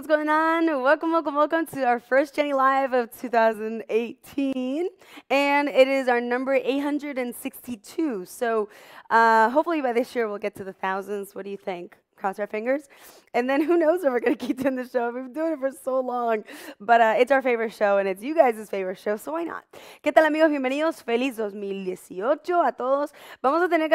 what's going on? Welcome, welcome, welcome to our first Jenny Live of 2018. And it is our number 862. So uh, hopefully by this year we'll get to the thousands. What do you think? Cross our fingers. And then who knows if we're going to keep doing the show. We've been doing it for so long. But uh, it's our favorite show and it's you guys' favorite show, so why not? ¿Qué tal amigos? Bienvenidos. Feliz 2018 a todos. Vamos a tener que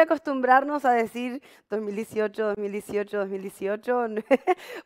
acostumbrarnos a decir 2018, 2018, 2018,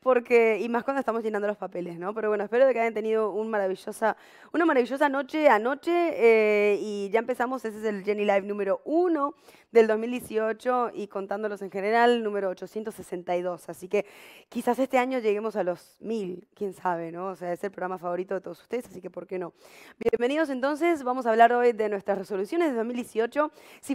porque, y más cuando estamos llenando los papeles, ¿no? Pero bueno, espero que hayan tenido un maravillosa, una maravillosa noche anoche eh, y ya empezamos. Ese es el Jenny Live número uno del 2018 y contándolos en general, número 862. Así que quizás este año lleguemos a los mil, quién sabe, ¿no? O sea, es el programa favorito de todos ustedes, así que ¿por qué no? Bienvenidos entonces, vamos a hablar hoy de nuestras resoluciones de 2018, si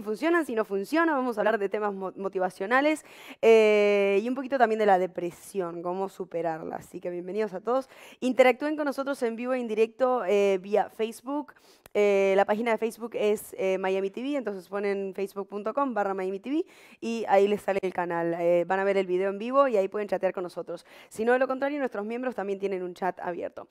funcionan, si no funcionan, vamos a hablar de temas motivacionales eh, y un poquito también de la depresión, cómo superarla. Así que bienvenidos a todos. Interactúen con nosotros en vivo e en directo eh, vía Facebook. Eh, la página de Facebook es Miami TV, entonces ponen facebook.com barra Miami TV y ahí les sale el canal. van a ver el video en vivo y ahí pueden chatear con nosotros. Si no, de lo contrario, nuestros miembros también tienen un chat abierto.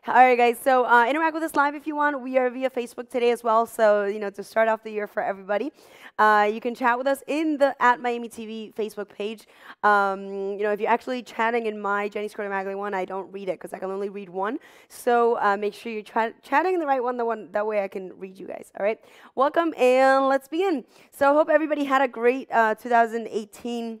All right, guys, so uh, interact with us live if you want. We are via Facebook today as well, so, you know, to start off the year for everybody. Uh, you can chat with us in the at Miami TV Facebook page. Um, you know, if you're actually chatting in my Jenny Scordamaglia one, I don't read it because I can only read one. So uh, make sure you're chatting in the right one, the one that way I can read you guys. All right, welcome and let's begin. So I hope everybody had a great uh, 2018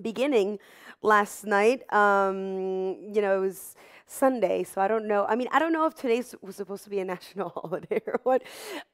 beginning last night. Um, you know, it was Sunday, so I don't know. I mean, I don't know if today was supposed to be a national holiday or what.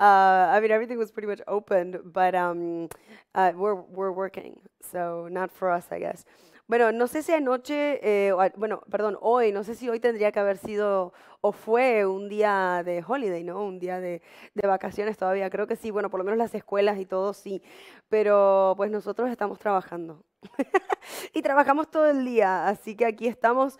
Uh, I mean, everything was pretty much opened, but um, uh, we're we're working, so not for us, I guess. Bueno, no sé si anoche, eh, bueno, perdón, hoy, no sé si hoy tendría que haber sido o fue un día de holiday, ¿no? Un día de, vacaciones todavía. Creo que sí, bueno, por lo menos las escuelas y todo sí, pero pues nosotros estamos trabajando. y trabajamos todo el día, así que aquí estamos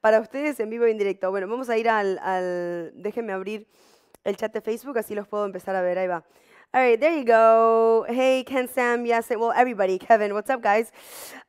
para ustedes en vivo e indirecto. Bueno, vamos a ir al, al, déjenme abrir el chat de Facebook, así los puedo empezar a ver, ahí va. All right, there you go. Hey, Ken, Sam, yes, well, everybody. Kevin, what's up, guys?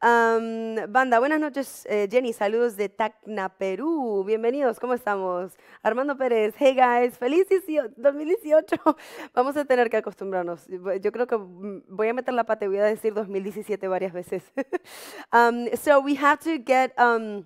Um, banda, buenas noches, eh, Jenny. Saludos de Tacna, Perú. Bienvenidos, ¿cómo estamos? Armando Pérez, hey, guys. Feliz 2018. Vamos a tener que acostumbrarnos. Yo creo que voy a meter la pata y voy a decir 2017 varias veces. um, so we have to get, um,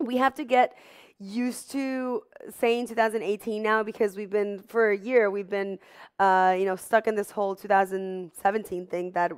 we have to get used to saying 2018 now because we've been for a year we've been uh, you know stuck in this whole 2017 thing that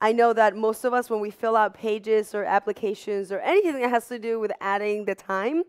I know that most of us when we fill out pages or applications or anything that has to do with adding the time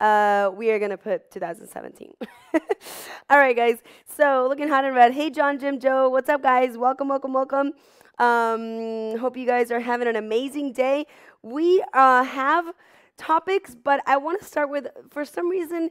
uh, we are going to put 2017. All right, guys. So, looking hot and red. Hey, John, Jim, Joe. What's up, guys? Welcome, welcome, welcome. Um, hope you guys are having an amazing day. We uh, have topics, but I want to start with, for some reason,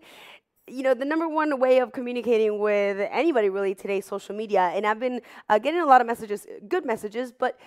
you know, the number one way of communicating with anybody really today is social media. And I've been uh, getting a lot of messages, good messages, but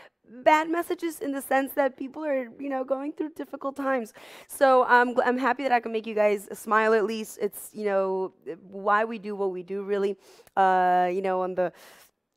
bad messages in the sense that people are, you know, going through difficult times. So um, I'm happy that I can make you guys smile at least. It's, you know, why we do what we do really, uh, you know, on the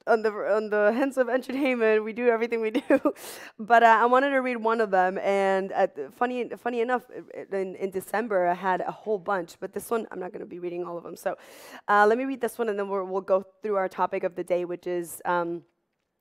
on the on the hands of entertainment, we do everything we do. but uh, I wanted to read one of them, and uh, funny funny enough, in, in December I had a whole bunch, but this one I'm not going to be reading all of them. So uh, let me read this one, and then we'll, we'll go through our topic of the day, which is. Um,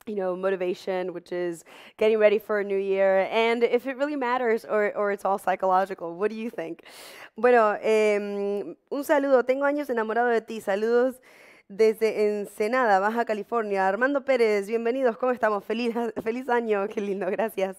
you know, motivation, which is getting ready for a new year, and if it really matters or, or it's all psychological. What do you think? Bueno, un saludo. Tengo años enamorado de ti. Saludos desde Ensenada, Baja California. Armando Pérez, bienvenidos, ¿cómo estamos? Feliz, feliz año, qué lindo, gracias.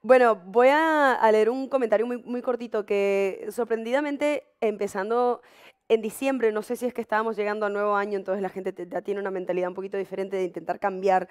Bueno, voy a, leer un comentario muy, cortito que sorprendidamente empezando en diciembre, no sé si es que estábamos llegando a nuevo año, entonces la gente ya tiene una mentalidad un poquito diferente de intentar cambiar.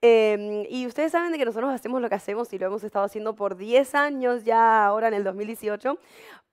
Em, y ustedes saben de que nosotros hacemos lo que hacemos y lo hemos estado haciendo por 10 años ya ahora en el 2018.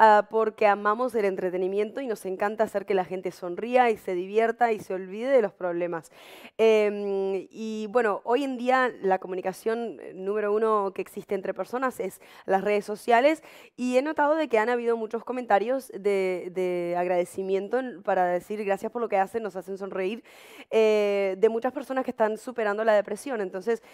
Ah, porque amamos el entretenimiento y nos encanta hacer que la gente sonría y se divierta y se olvide de los problemas. Em, y bueno, hoy en día la comunicación eh, número uno que existe entre personas es las redes sociales y he notado de que han habido muchos comentarios de, agradecimiento para decir gracias por lo que hacen, nos hacen sonreír, eh, de muchas personas que están superando la depresión. Entonces,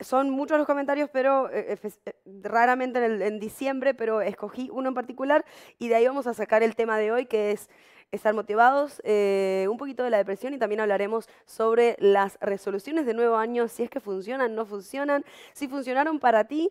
son muchos los comentarios, pero eh, eh, raramente en, en diciembre, pero escogí uno en particular y de ahí vamos a sacar el tema de hoy, que es estar motivados, eh, un poquito de la depresión y también hablaremos sobre las resoluciones de nuevo año, si es que funcionan, no funcionan, si funcionaron para ti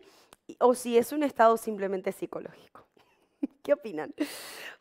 o si es un estado simplemente psicológico. ¿Qué opinan?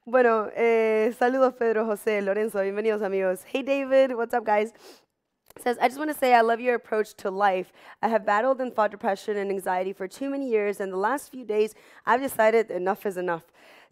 Bueno, eh, saludos Pedro, José, Lorenzo, bienvenidos amigos. Hey David, what's up guys? says, I just want to say I love your approach to life. I have battled and fought depression and anxiety for too many years, and the last few days I've decided enough is enough.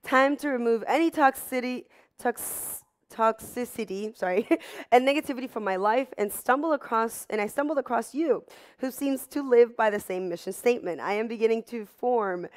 Time to remove any toxicity, tox toxicity, sorry, and negativity from my life and stumble across and I stumbled across you, who seems to live by the same mission statement. I am beginning to form.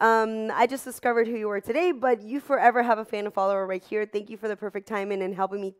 Um, I just discovered who you are today, but you forever have a fan and follower right here. Thank you for the perfect timing and helping me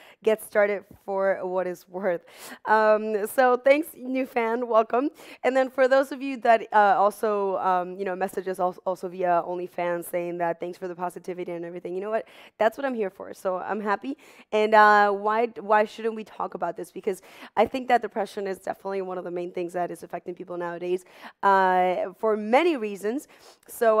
get started for what is worth. Um, so thanks, new fan, welcome. And then for those of you that uh, also, um, you know, messages also via OnlyFans saying that thanks for the positivity and everything. You know what? That's what I'm here for. So I'm I'm happy. And uh, why why shouldn't we talk about this? Because I think that depression is definitely one of the main things that is affecting people nowadays uh, for many reasons. So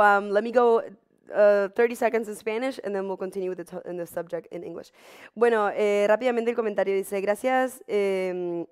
um, let me go Uh, 30 seconds in Spanish and then we'll continue with the, in the subject in English. Bueno, eh, rápidamente el comentario dice, gracias. Eh,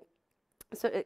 so, eh,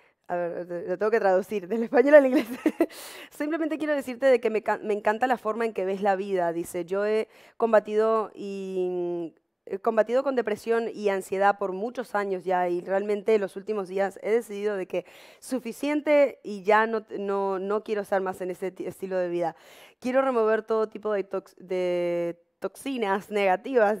a ver, lo tengo que traducir del español al inglés. Simplemente quiero decirte de que me, me, encanta la forma en que ves la vida. Dice, yo he combatido y he combatido con depresión y ansiedad por muchos años ya y realmente en los últimos días he decidido de que suficiente y ya no, no, no quiero estar más en ese estilo de vida. Quiero remover todo tipo de, de toxinas negativas,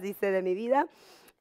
dice, de mi vida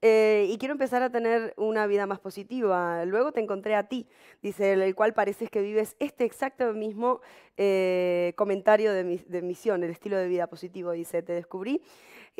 eh, y quiero empezar a tener una vida más positiva. Luego te encontré a ti, dice, el cual pareces que vives este exacto mismo eh, comentario de, de misión, el estilo de vida positivo, dice, te descubrí.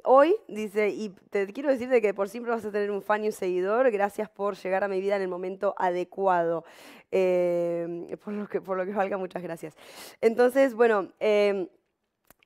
Hoy, dice, y te quiero decir de que por siempre vas a tener un fan y un seguidor, gracias por llegar a mi vida en el momento adecuado. Eh, por, lo que, por lo que valga, muchas gracias. Entonces, bueno...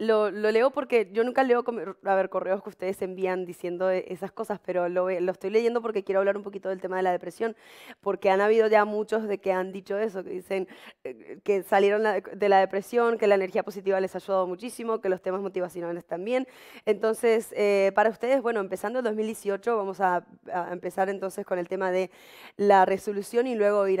Lo, leo porque yo nunca leo a ver, correos que ustedes envían diciendo e, esas cosas, pero lo, estoy leyendo porque quiero hablar un poquito del tema de la depresión, porque han habido ya muchos de que han dicho eso, que dicen eh, que salieron de la depresión, que la energía positiva les ha ayudado muchísimo, que los temas motivacionales también. Entonces, eh, para ustedes, bueno, empezando el 2018, vamos a, empezar entonces con el tema de la resolución y luego ir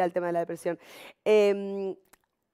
al tema de la depresión. Em,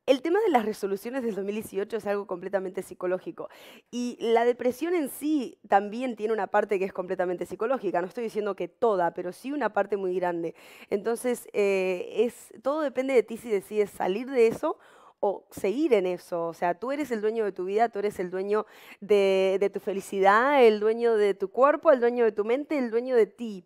el tema de las resoluciones del 2018 es algo completamente psicológico y la depresión en sí también tiene una parte que es completamente psicológica. No estoy diciendo que toda, pero sí una parte muy grande. Entonces, eh, es, todo depende de ti si decides salir de eso o seguir en eso. O sea, tú eres el dueño de tu vida, tú eres el dueño de, tu felicidad, el dueño de tu cuerpo, el dueño de tu mente, el dueño de ti,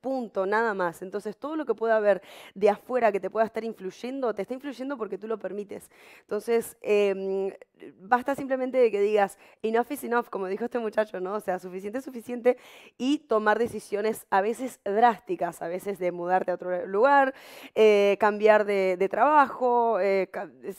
punto, nada más. Entonces, todo lo que pueda haber de afuera que te pueda estar influyendo, te está influyendo porque tú lo permites. Entonces, em, basta simplemente de que digas, enough is enough, como dijo este muchacho, ¿no? O sea, suficiente es suficiente y tomar decisiones a veces drásticas, a veces de mudarte a otro lugar, eh, cambiar de, trabajo, eh,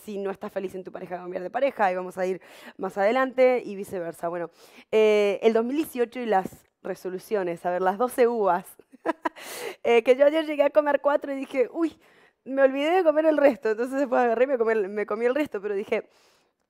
si no estás feliz en tu pareja, cambiar de pareja, y vamos a ir más adelante y viceversa. Bueno, eh, el 2018 y las resoluciones, a ver, las 12 uvas, que yo ayer llegué a comer cuatro y dije, uy, me olvidé de comer el resto, entonces después agarré y me comí, me comí el resto, pero dije,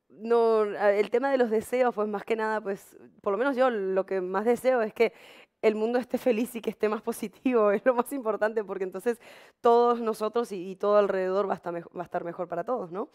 no, el tema de los deseos, pues más que nada, pues por lo menos yo lo que más deseo es que el mundo esté feliz y que esté más positivo, es lo más importante, porque entonces todos nosotros y, todo alrededor va a, estar va a estar mejor para todos, ¿no?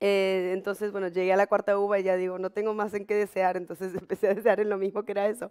Eh, entonces, bueno, llegué a la cuarta uva y ya digo, no tengo más en qué desear, entonces empecé a desear en lo mismo que era eso.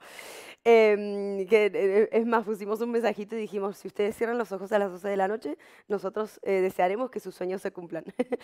Em, que, eh, es más, pusimos un mensajito y dijimos, si ustedes cierran los ojos a las 12 de la noche, nosotros eh, desearemos que sus sueños se cumplan.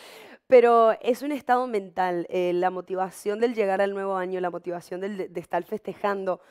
Pero es un estado mental, la motivación del llegar al nuevo año, la motivación del, de, estar festejando.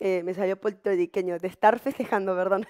me salió puertorriqueño, de estar festejando, perdón.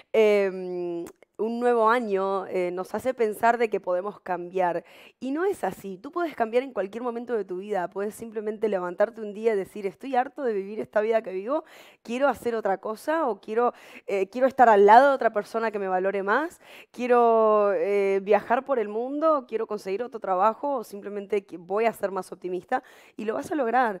eh, un nuevo año eh, nos hace pensar de que podemos cambiar. Y no es así. Tú puedes cambiar en cualquier momento de tu vida. Puedes simplemente levantarte un día y decir, estoy harto de vivir esta vida que vivo, quiero hacer otra cosa o quiero, eh, quiero estar al lado de otra persona que me valore más, quiero eh, viajar por el mundo, quiero conseguir otro trabajo o simplemente voy a ser más optimista y lo vas a lograr.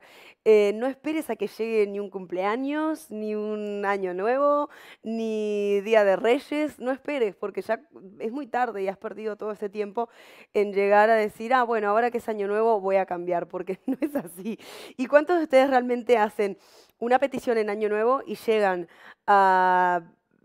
no esperes a que llegue ni un cumpleaños, ni un año nuevo, ni día de reyes, no esperes quieres, porque ya es muy tarde y has perdido todo este tiempo en llegar a decir, ah, bueno, ahora que es año nuevo voy a cambiar, porque no es así. ¿Y cuántos de ustedes realmente hacen una petición en año nuevo y llegan a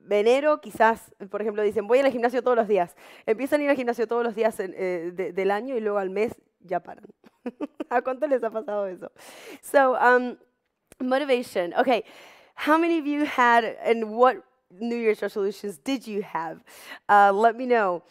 enero, quizás, por ejemplo, dicen, voy al gimnasio todos los días. Empiezan a ir al gimnasio todos los días eh, del año y luego al mes ya paran. ¿A cuánto les ha pasado eso? So, um, motivation. Okay, how many of you had, and what New Year's resolutions did you have? Uh, let me know.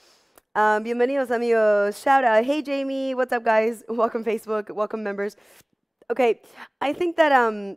Um, bienvenidos, amigos. Shout out. Hey, Jamie. What's up, guys? Welcome, Facebook. Welcome, members. Okay, I think that um,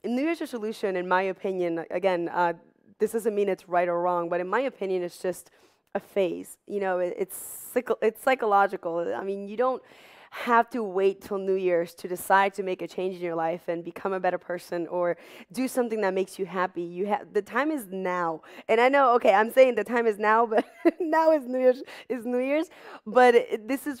New Year's resolution, in my opinion, again, uh, this doesn't mean it's right or wrong, but in my opinion, it's just a phase. You know, it, it's it's psychological. I mean, you don't have to wait till New Year's to decide to make a change in your life and become a better person or do something that makes you happy. You have the time is now. And I know, okay, I'm saying the time is now, but now is New Year's is New Year's, but it, this is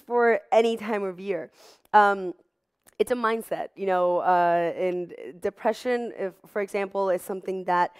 for any time of year. Um, it's a mindset, you know, uh, and depression, if, for example, is something that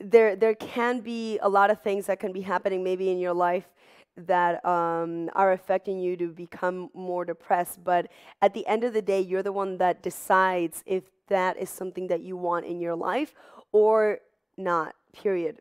there there can be a lot of things that can be happening maybe in your life that um, are affecting you to become more depressed. But at the end of the day, you're the one that decides if that is something that you want in your life or not. Period.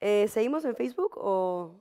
Eh, ¿Seguimos en Facebook o?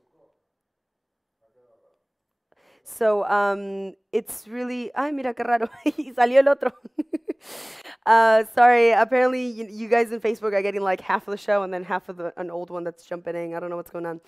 So um, it's really, ay, mira qué raro, y salió el otro. uh, sorry, apparently you, you, guys in Facebook are getting like half of the show and then half of the, an old one that's jumping in. I don't know what's going on.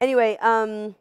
Anyway, um,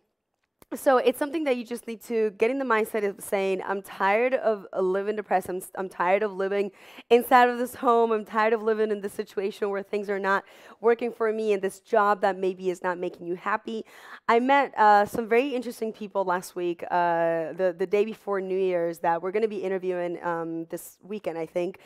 so it's something that you just need to get in the mindset of saying, I'm tired of living depressed. I'm, I'm tired of living inside of this home. I'm tired of living in this situation where things are not working for me and this job that maybe is not making you happy. I met uh, some very interesting people last week, uh, the, the day before New Year's, that we're going to be interviewing um, this weekend, I think.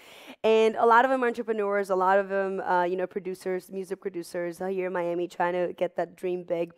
And a lot of them are entrepreneurs, a lot of them, uh, you know, producers, music producers uh, here in Miami trying to get that dream big.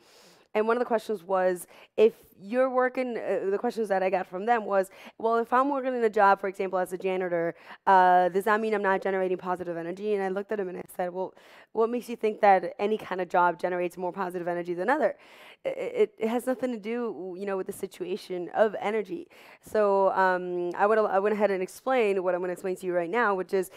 And one of the questions was, if you're working, uh, the questions that I got from them was, well, if I'm working in a job, for example, as a janitor, uh, does that mean I'm not generating positive energy? And I looked at him and I said, well, what makes you think that any kind of job generates more positive energy than other? It, it has nothing to do, you know, with the situation of energy. So um, I, went, I went ahead and explained what I'm going to explain to you right now, which is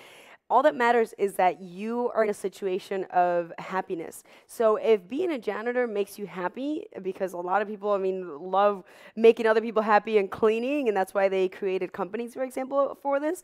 all that matters is that you are in a situation of happiness. So if being a janitor makes you happy, because a lot of people, I mean, love making other people happy and cleaning, and that's why they created companies, for example, for this.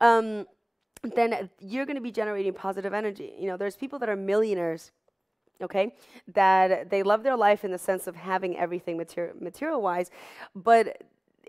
Um, then you're going to be generating positive energy. You know, there's people that are millionaires okay that they love their life in the sense of having everything material material wise but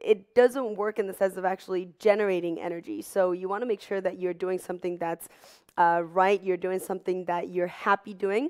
it doesn't work in the sense of actually generating energy. So you want to make sure that you're doing something that's uh, right, you're doing something that you're happy doing,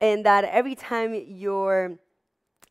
and that every time you're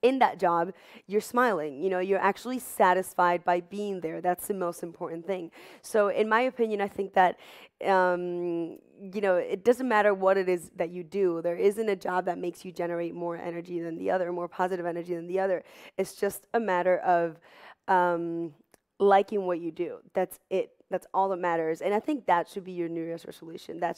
in that job, you're smiling. You know, you're actually satisfied by being there. That's the most important thing. So, in my opinion, I think that, um, you know, it doesn't matter what it is that you do. There isn't a job that makes you generate more energy than the other, more positive energy than the other. It's just a matter of um, liking what you do. That's it. That's all that matters. And I think that should be your New Year's resolution. That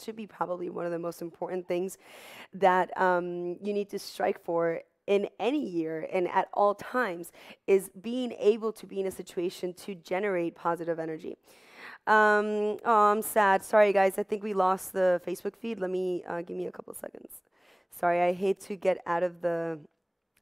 should be probably one of the most important things that um, you need to strike for in any year and at all times is being able to be in a situation to generate positive energy. Um, oh, I'm sad. Sorry, guys. I think we lost the Facebook feed. Let me uh, give me a couple seconds. Sorry, I hate to get out of the.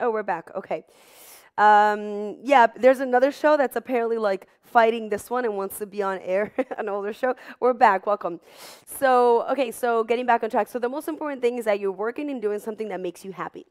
Oh, we're back. Okay. Um, yeah, there's another show that's apparently like fighting this one and wants to be on air, an older show. We're back, welcome. So, okay, so getting back on track. So, the most important thing is that you're working and doing something that makes you happy.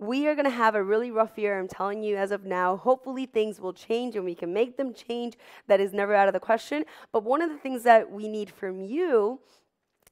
We are to have a really rough year, I'm telling you as of now. Hopefully, things will change and we can make them change. That is never out of the question. But one of the things that we need from you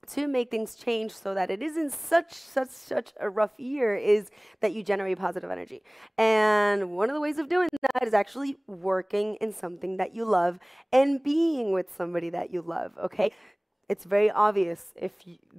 to make things change so that it isn't such such such a rough year is that you generate positive energy. And one of the ways of doing that is actually working in something that you love and being with somebody that you love, okay? It's very obvious. If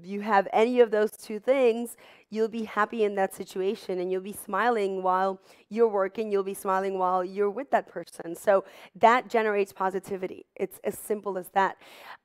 you, have any of those two things, you'll be happy in that situation and you'll be smiling while you're working, you'll be smiling while you're with that person. So that generates positivity. It's as simple as that.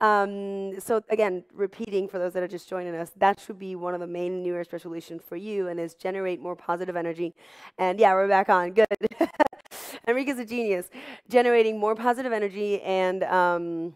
Um, so, again, repeating for those that are just joining us, that should be one of the main New Year's resolutions for you and is generate more positive energy. And yeah, we're back on. Good. Enrique's a genius. Generating more positive energy and. Um,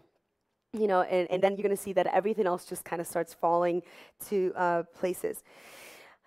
you know, and, and then you're going to see that everything else just kind of starts falling to uh, places.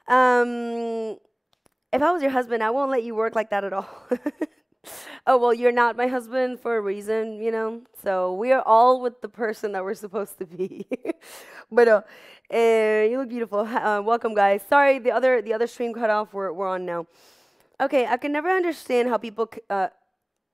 Um, if I was your husband, I won't let you work like that at all. oh, well, you're not my husband for a reason, you know? So we are all with the person that we're supposed to be. but uh, uh, you look beautiful. Uh, welcome, guys. Sorry, the other, the other stream cut off. We're, we're on now. Okay, I can never understand how people, uh,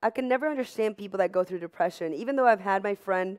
I can never understand people that go through depression. Even though I've had my friend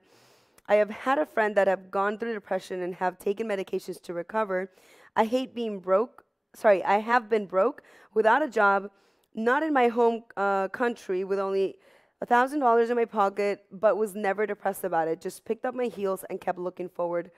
I have had a friend that have gone through depression and have taken medications to recover. I hate being broke. Sorry, I have been broke without a job, not in my home uh, country, with only a thousand dollars in my pocket, but was never depressed about it. Just picked up my heels and kept looking forward,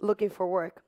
looking for work.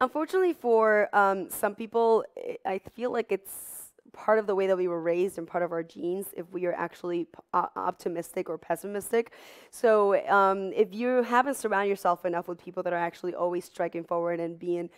Unfortunately, for um, some people, I feel like it's part of the way that we were raised and part of our genes if we are actually optimistic or pessimistic. So um, if you haven't surrounded yourself enough with people that are actually always striking forward and being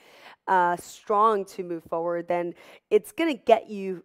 uh, strong to move forward, then it's going to get you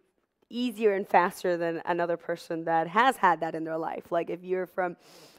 easier and faster than another person that has had that in their life. Like if you're from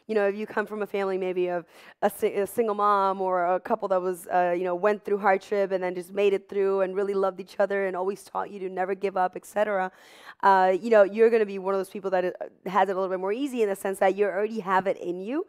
you know, if you come from a family maybe of a, a single mom or a couple that was, uh, you know, went through hardship and then just made it through and really loved each other and always taught you to never give up, etc. Uh, you know, you're going to be one of those people that uh, has it a little bit more easy in the sense that you already have it in you,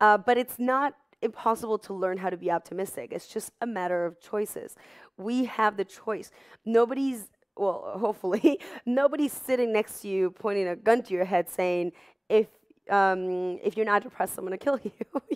uh, but it's not impossible to learn how to be optimistic. It's just a matter of choices. We have the choice. Nobody's well, hopefully, nobody's sitting next to you pointing a gun to your head saying, if um, if you're not depressed, going to kill you.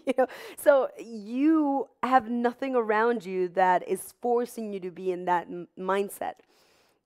you know? So you have nothing around you that is forcing you to be in that mindset.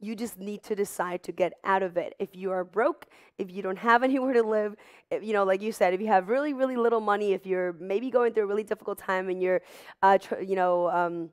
You just need to decide to get out of it. If you are broke, if you don't have anywhere to live, if, you know, like you said, if you have really, really little money, if you're maybe going through a really difficult time and you're, uh, you know, um,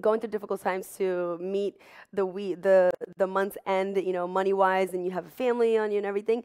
going through difficult times to meet the we the the month's end, you know, money wise, and you have a family on you and everything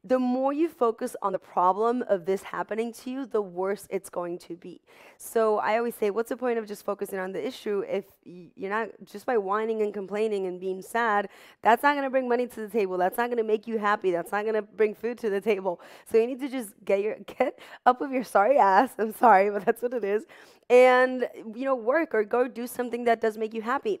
the more you focus on the problem of this happening to you, the worse it's going to be. So I always say, what's the point of just focusing on the issue if you're not just by whining and complaining and being sad? That's not going to bring money to the table. That's not going to make you happy. That's not going to bring food to the table. So you need to just get your get up with your sorry ass. I'm sorry, but that's what it is, and you know work or go do something that does make you happy.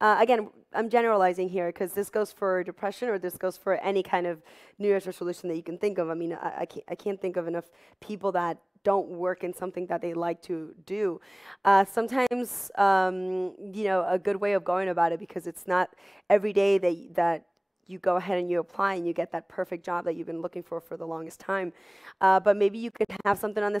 Uh, again, I'm generalizing here because this goes for depression or this goes for any kind of New Year's resolution that you can think of. I mean, I, I, can't, I can't think of enough people that don't work in something that they like to do. Uh, sometimes, um, you know, a good way of going about it because it's not every day that, that you go ahead and you apply and you get that perfect job that you've been looking for for the longest time. Uh, but maybe you can have something on the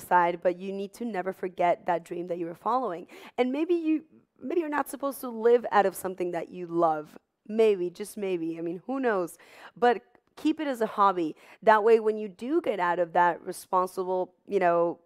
side, but you need to never forget that dream that you were following. And maybe you maybe you're not supposed to live out of something that you love. Maybe, just maybe. I mean, who knows? But keep it as a hobby. That way, when you do get out of that responsible, you know,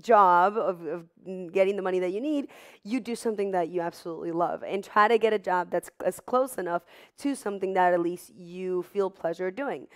job of, of, getting the money that you need, you do something that you absolutely love and try to get a job that's as close enough to something that at least you feel pleasure doing.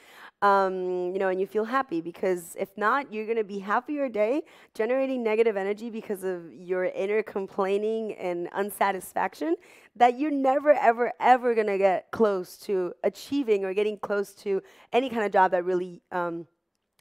Um, you know, and you feel happy because if not, you're going to be half of your day generating negative energy because of your inner complaining and unsatisfaction that you're never, ever, ever going to get close to achieving or getting close to any kind of job that really um,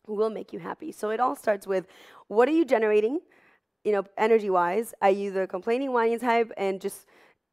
will make you happy. So it all starts with what are you generating, you know, energy wise? Are you the complaining, whining type and just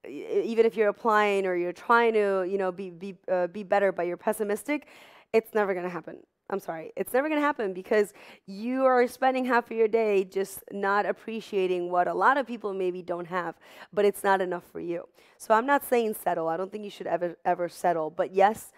even if you're applying or you're trying to, you know, be be uh, be better, but you're pessimistic, it's never going to happen. I'm sorry. It's never going to happen because you are spending half of your day just not appreciating what a lot of people maybe don't have, but it's not enough for you. So I'm not saying settle. I don't think you should ever ever settle, but yes,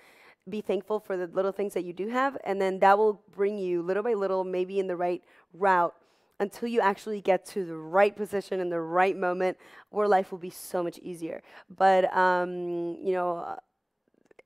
be thankful for the little things that you do have and then that will bring you little by little maybe in the right route until you actually get to the right position in the right moment where life will be so much easier. But um, you know,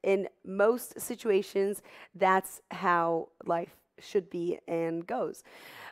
in most situations, that's how life should be and goes.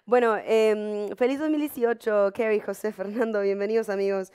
Bueno, em, feliz 2018, Kerry, José, Fernando, bienvenidos amigos.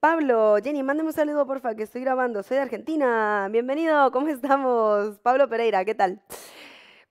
Pablo, Jenny, mándame un saludo, porfa, que estoy grabando. Soy de Argentina. Bienvenido, ¿cómo estamos? Pablo Pereira, ¿qué tal?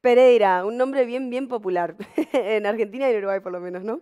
Pereira, un nombre bien, bien popular. en Argentina y en Uruguay, por lo menos, ¿no?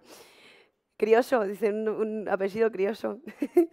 Criollo, dice un, apellido criollo.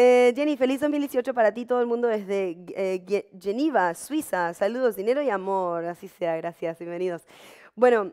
Eh, Jenny, feliz 2018 para ti, todo el mundo desde eh, Geneva, Suiza. Saludos, dinero y amor. Así sea, gracias, bienvenidos. Bueno,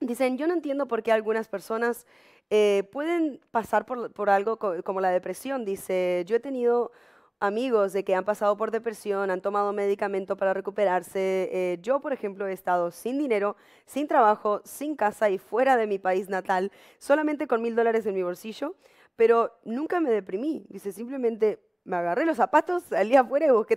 dicen, yo no entiendo por qué algunas personas eh, pueden pasar por, algo como la depresión. Dice, yo he tenido amigos de que han pasado por depresión, han tomado medicamento para recuperarse. Eh, yo, por ejemplo, he estado sin dinero, sin trabajo, sin casa y fuera de mi país natal, solamente con mil dólares en mi bolsillo, pero nunca me deprimí. Dice, simplemente me agarré los zapatos, salí afuera y busqué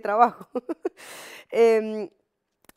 trabajo. Em,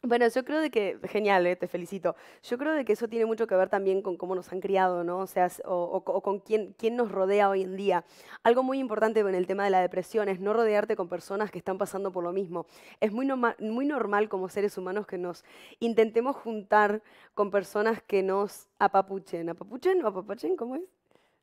bueno, yo creo que, genial, eh, te felicito. Yo creo de que eso tiene mucho que ver también con cómo nos han criado, ¿no? O sea, o, con quién, quién, nos rodea hoy en día. Algo muy importante en el tema de la depresión es no rodearte con personas que están pasando por lo mismo. Es muy, muy normal como seres humanos que nos intentemos juntar con personas que nos apapuchen. ¿Apapuchen o apapachen? ¿Cómo es?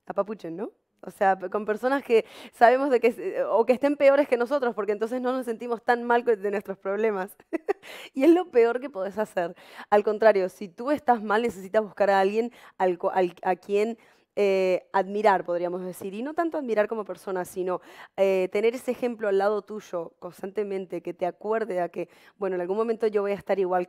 Apapuchen, ¿no? O sea, con personas que sabemos de que, eh, o que estén peores que nosotros, porque entonces no nos sentimos tan mal de nuestros problemas. y es lo peor que podés hacer. Al contrario, si tú estás mal, necesitas buscar a alguien al, a quien eh, admirar, podríamos decir, y no tanto admirar como persona, sino eh, tener ese ejemplo al lado tuyo constantemente, que te acuerde a que, bueno, en algún momento yo voy a estar igual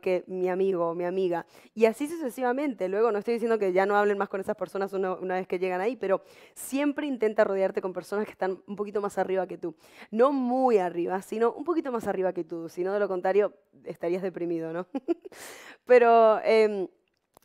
que mi amigo o mi amiga, y así sucesivamente. Luego no estoy diciendo que ya no hablen más con esas personas una, vez que llegan ahí, pero siempre intenta rodearte con personas que están un poquito más arriba que tú. No muy arriba, sino un poquito más arriba que tú, si no de lo contrario estarías deprimido, ¿no? pero... Em,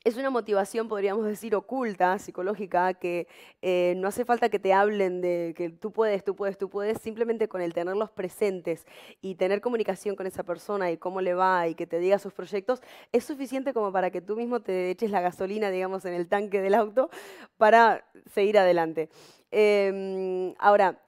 es una motivación, podríamos decir, oculta, psicológica, que eh, no hace falta que te hablen de que tú puedes, tú puedes, tú puedes, simplemente con el tenerlos presentes y tener comunicación con esa persona y cómo le va y que te diga sus proyectos, es suficiente como para que tú mismo te eches la gasolina, digamos, en el tanque del auto para seguir adelante. Em, ahora,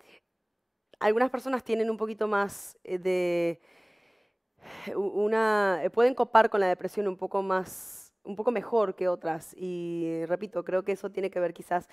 algunas personas tienen un poquito más eh, de una, pueden copar con la depresión un poco más un poco mejor que otras. Y repito, creo que eso tiene que ver quizás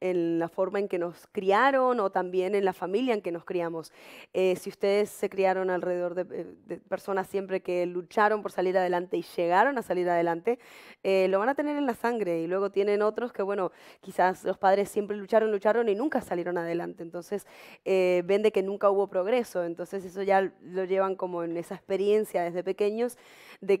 en la forma en que nos criaron o también en la familia en que nos criamos. Eh, si ustedes se criaron alrededor de, eh, personas siempre que lucharon por salir adelante y llegaron a salir adelante, eh, lo van a tener en la sangre. Y luego tienen otros que, bueno, quizás los padres siempre lucharon, lucharon y nunca salieron adelante. Entonces ven de que nunca hubo progreso. Entonces eso ya lo llevan como en esa experiencia desde pequeños de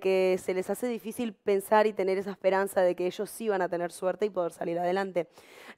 que se les hace difícil pensar y tener esa esperanza de que ellos sí van a tener suerte y poder salir adelante.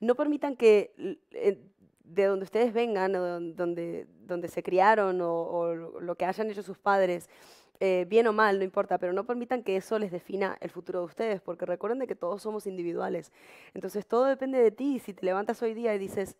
No permitan que eh, de donde ustedes vengan, o donde, donde se criaron o, lo que hayan hecho sus padres, eh, bien o mal, no importa, pero no permitan que eso les defina el futuro de ustedes, porque recuerden de que todos somos individuales. Entonces todo depende de ti. Si te levantas hoy día y dices,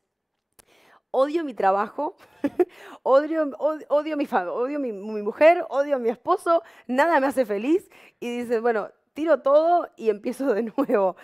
odio mi trabajo, odio, odio, mi, odio mi, mi, mujer, odio a mi esposo, nada me hace feliz. Y dices, bueno, tiro todo y empiezo de nuevo.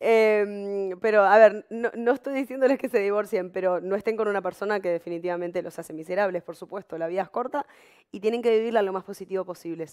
Em, pero, a ver, no, estoy diciéndoles que se divorcien, pero no estén con una persona que definitivamente los hace miserables, por supuesto. La vida es corta y tienen que vivirla lo más positivo posible.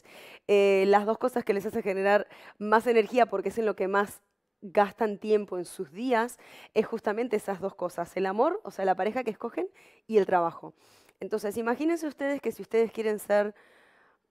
Eh, las dos cosas que les hacen generar más energía, porque es en lo que más gastan tiempo en sus días es justamente esas dos cosas, el amor, o sea, la pareja que escogen, y el trabajo. Entonces, imagínense ustedes que si ustedes quieren ser,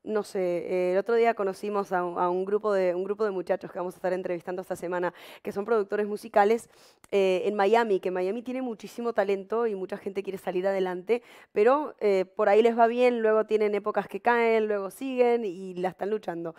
no sé, el otro día conocimos a, un, grupo de, un grupo de muchachos que vamos a estar entrevistando esta semana, que son productores musicales eh, en Miami, que Miami tiene muchísimo talento y mucha gente quiere salir adelante, pero eh, por ahí les va bien, luego tienen épocas que caen, luego siguen y la están luchando.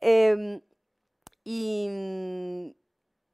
Em, y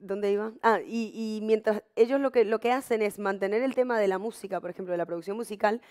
¿Dónde iba? Ah, y, mientras ellos lo que, lo que hacen es mantener el tema de la música, por ejemplo, de la producción musical,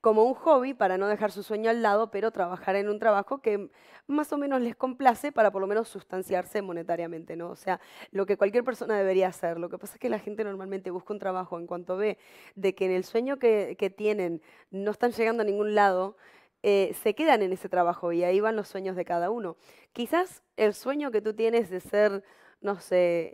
como un hobby para no dejar su sueño al lado, pero trabajar en un trabajo que más o menos les complace para por lo menos sustanciarse monetariamente, ¿no? O sea, lo que cualquier persona debería hacer. Lo que pasa es que la gente normalmente busca un trabajo en cuanto ve de que en el sueño que, que tienen no están llegando a ningún lado, eh, se quedan en ese trabajo y ahí van los sueños de cada uno. Quizás el sueño que tú tienes de ser no sé,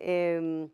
em,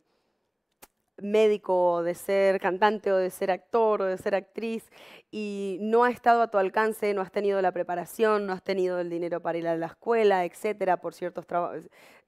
médico, de ser cantante o de ser actor o de ser actriz y no ha estado a tu alcance, no has tenido la preparación, no has tenido el dinero para ir a la escuela, etcétera, por, ciertos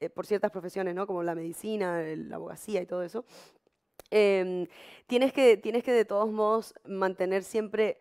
eh, por ciertas profesiones, ¿no? como la medicina, la abogacía y todo eso, em, tienes, que, tienes que de todos modos mantener siempre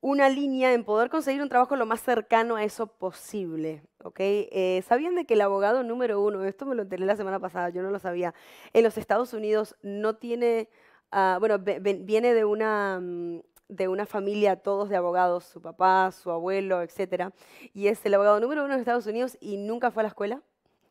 una línea en poder conseguir un trabajo lo más cercano a eso posible. ¿Ok? Eh, ¿Sabían de que el abogado número uno, esto me lo enteré la semana pasada, yo no lo sabía, en los Estados Unidos no tiene, ah, bueno, viene de una, mm, de una familia, todos de abogados, su papá, su abuelo, etcétera, y es el abogado número uno en Estados Unidos y nunca fue a la escuela?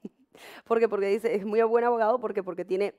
¿Por qué? Porque dice, es muy buen abogado porque, porque tiene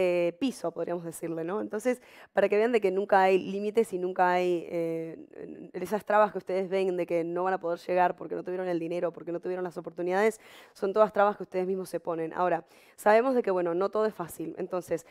eh, piso, podríamos decirle, ¿no? Entonces, para que vean de que nunca hay límites y nunca hay eh, esas trabas que ustedes ven de que no van a poder llegar porque no tuvieron el dinero, porque no tuvieron las oportunidades, son todas trabas que ustedes mismos se ponen. Ahora, sabemos de que, bueno, no todo es fácil. Entonces,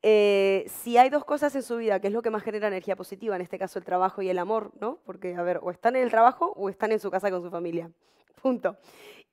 eh, si hay dos cosas en su vida, que es lo que más genera energía positiva, en este caso el trabajo y el amor, ¿no? Porque, a ver, o están en el trabajo o están en su casa con su familia. Punto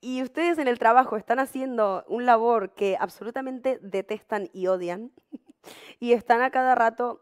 y ustedes en el trabajo están haciendo un labor que absolutamente detestan y odian, y están a cada rato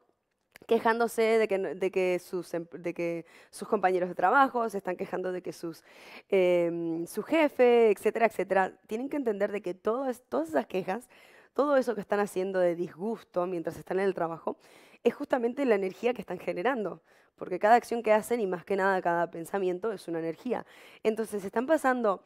quejándose de que, de que, sus, em, de que sus compañeros de trabajo se están quejando de que sus, em, su jefe, etcétera, etcétera. Tienen que entender de que todas esas quejas, todo eso que están haciendo de disgusto mientras están en el trabajo, es justamente la energía que están generando. Porque cada acción que hacen y más que nada cada pensamiento es una energía. Entonces están pasando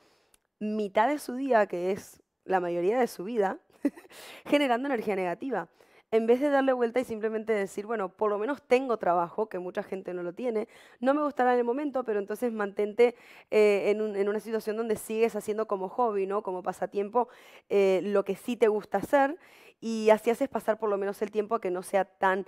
mitad de su día, que es la mayoría de su vida, generando energía negativa. En vez de darle vuelta y simplemente decir, bueno, por lo menos tengo trabajo, que mucha gente no lo tiene, no me gustará en el momento, pero entonces mantente eh, en, una situación donde sigues haciendo como hobby, ¿no? como pasatiempo, eh, lo que sí te gusta hacer y así haces pasar por lo menos el tiempo a que no sea tan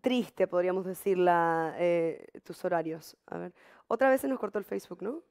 triste, podríamos decir, eh, tus horarios. A ver, otra vez se nos cortó el Facebook, ¿no?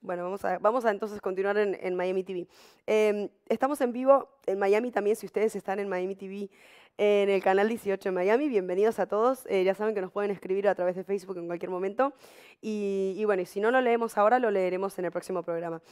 Bueno, vamos a, vamos a entonces continuar en, Miami TV. Em, estamos en vivo en Miami también, si ustedes están en Miami TV, en el canal 18 en Miami. Bienvenidos a todos. Eh, ya saben que nos pueden escribir a través de Facebook en cualquier momento. Y, y bueno, y si no lo leemos ahora, lo leeremos en el próximo programa.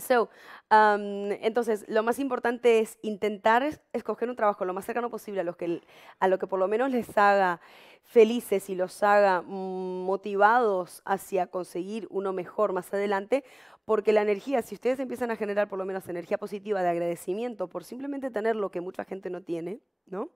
So, um, entonces, lo más importante es intentar escoger un trabajo lo más cercano posible a, los que, a lo que por lo menos les haga felices y los haga motivados hacia conseguir uno mejor más adelante, porque la energía, si ustedes empiezan a generar por lo menos energía positiva de agradecimiento por simplemente tener lo que mucha gente no tiene, ¿no?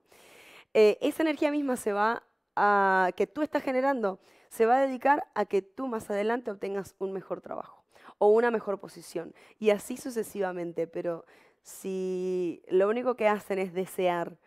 Eh, esa energía misma se va a, que tú estás generando, se va a dedicar a que tú más adelante obtengas un mejor trabajo o una mejor posición. Y así sucesivamente, pero si lo único que hacen es desear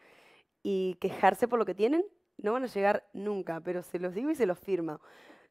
y quejarse por lo que tienen, no van a llegar nunca, pero se los digo y se los firma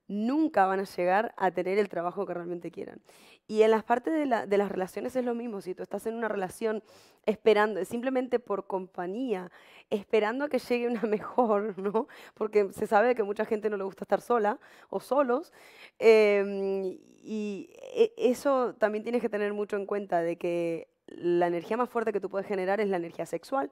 nunca van a llegar a tener el trabajo que realmente quieran. Y en las partes de, las relaciones es lo mismo, si tú estás en una relación esperando, simplemente por compañía, esperando a que llegue una mejor, ¿no? Porque se sabe que mucha gente no le gusta estar sola o solos, em, y e, eso también tienes que tener mucho en cuenta de que la energía más fuerte que tú puedes generar es la energía sexual,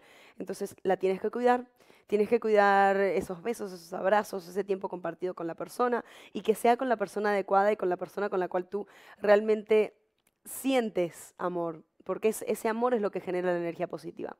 entonces la tienes que cuidar, tienes que cuidar esos besos, esos abrazos, ese tiempo compartido con la persona y que sea con la persona adecuada y con la persona con la cual tú realmente sientes amor, porque ese amor es lo que genera la energía positiva.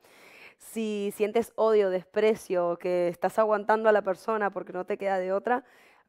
Si sientes odio, desprecio, que estás aguantando a la persona porque no te queda de otra,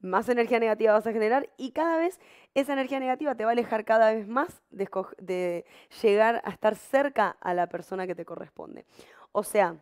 más energía negativa vas a generar y cada vez esa energía negativa te va a alejar cada vez más de, llegar a estar cerca a la persona que te corresponde. O sea,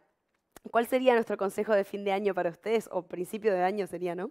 ¿cuál sería nuestro consejo de fin de año para ustedes? O principio de año sería, ¿no?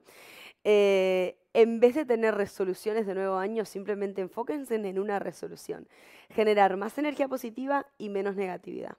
Eh, en vez de tener resoluciones de nuevo año, simplemente enfóquense en una resolución. Generar más energía positiva y menos negatividad.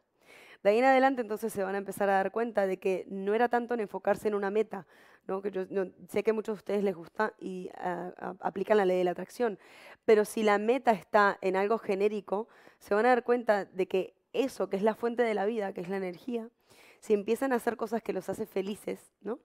De ahí en adelante entonces se van a empezar a dar cuenta de que no era tanto en enfocarse en una meta, ¿no? que yo sé que a muchos de ustedes les gusta y ah, aplican la ley de la atracción, pero si la meta está en algo genérico, se van a dar cuenta de que eso, que es la fuente de la vida, que es la energía, si empiezan a hacer cosas que los hace felices, ¿no?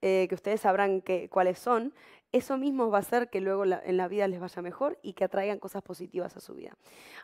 Eh, que ustedes sabrán que, cuáles son, eso mismo va a hacer que luego en la vida les vaya mejor y que atraigan cosas positivas a su vida.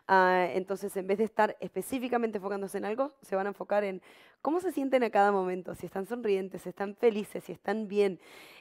Ah, entonces, en vez de estar específicamente enfocándose en algo, se van a enfocar en cómo se sienten a cada momento, si están sonrientes, si están felices, si están bien.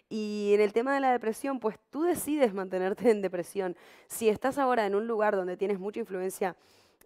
Y en el tema de la depresión, pues tú decides mantenerte en depresión. Si estás ahora en un lugar donde tienes mucha influencia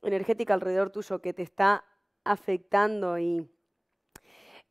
energética alrededor tuyo que te está afectando y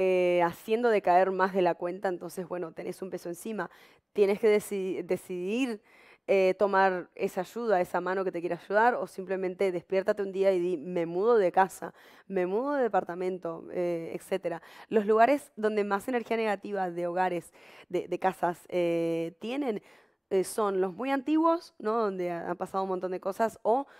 eh, haciendo decaer más de la cuenta, entonces, bueno, tenés un peso encima. Tienes que deci- decidir eh, tomar esa ayuda, esa mano que te quiere ayudar, o simplemente despiértate un día y di, me mudo de casa, me mudo de departamento, eh, etcétera. Los lugares donde más energía negativa de hogares, de, casas, eh, tienen eh, son los muy antiguos, ¿no? Donde ha- han pasado un montón de cosas, o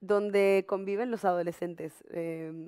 donde conviven los adolescentes.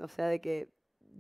o sea, de que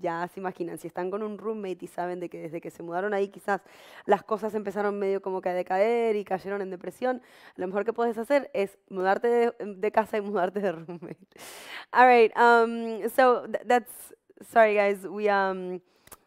ya se imaginan, si están con un roommate y saben de que desde que se mudaron ahí quizás las cosas empezaron medio como que a decaer y cayeron en depresión, lo mejor que puedes hacer es mudarte de, casa y mudarte de roommate. All right, um, so th- that's sorry guys, we um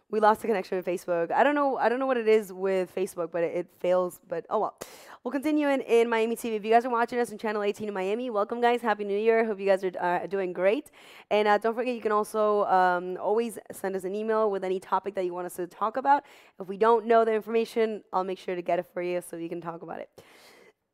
we lost the connection with Facebook. I don't know I don't know what it is with Facebook, but it, it fails. But oh well. We'll continue in, in Miami TV. If you guys are watching us on Channel 18 in Miami, welcome, guys. Happy New Year. Hope you guys are uh, doing great. And uh, don't forget, you can also um, always send us an email with any topic that you want us to talk about. If we don't know the information, I'll make sure to get it for you so you can talk about it.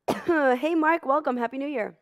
hey, Mark, welcome. Happy New Year.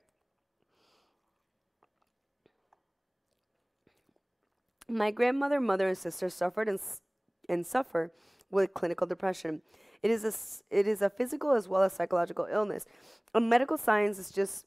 My grandmother, mother, and sister suffered and, and suffer with clinical depression. It is, a, it is a physical as well as psychological illness. And medical science is just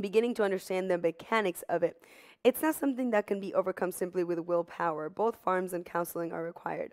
beginning to understand the mechanics of it. It's not something that can be overcome simply with willpower. Both farms and counseling are required.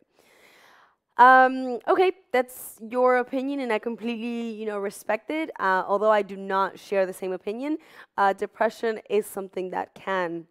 Um, okay, that's your opinion, and I completely, you know, respect it. Uh, although I do not share the same opinion, uh, depression is something that can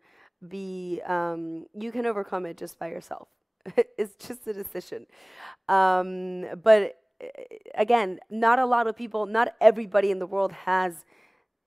be, um, you can overcome it just by yourself. it's just a decision. Um, but uh, again, not a lot of people, not everybody in the world has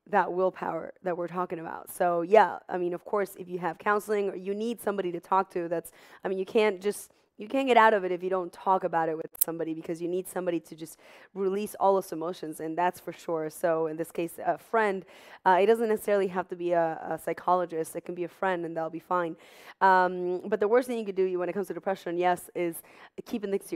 that willpower that we're talking about. So yeah, I mean, of course, if you have counseling or you need somebody to talk to, that's, I mean, you can't just, you can't get out of it if you don't talk about it with somebody because you need somebody to just release all those emotions, and that's for sure. So in this case, a friend, uh, it doesn't necessarily have to be a, a psychologist. It can be a friend, and that'll be fine. Um, but the worst thing you could do when it comes to depression, yes, is keeping things to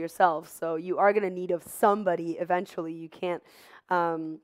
yourself. So you are gonna need of somebody eventually. You can't. Um,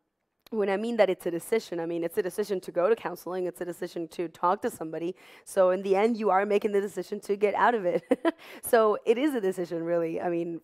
when I mean that it's a decision, I mean it's a decision to go to counseling, it's a decision to talk to somebody. So in the end, you are making the decision to get out of it. so it is a decision, really. I mean,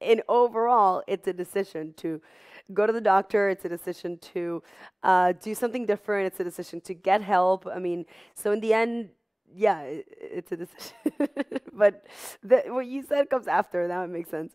in overall, it's a decision to go to the doctor. It's a decision to uh, do something different. It's a decision to get help. I mean, so in the end, yeah, i it's a decision. but the, what you said comes after. That would make sense.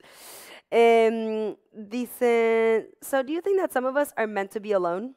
Um, dice, so do you think that some of us are meant to be alone?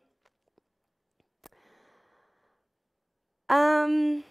Um,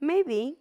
maybe.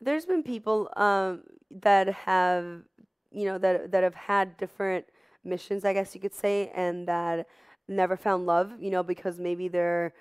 There's been people um, that have, you know, that that have had different missions, I guess you could say, and that never found love, you know, because maybe their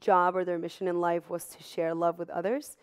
job or their mission in life was to share love with others.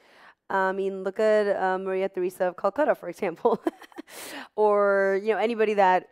I mean, look at uh, Maria Teresa of Calcutta, for example, or you know anybody that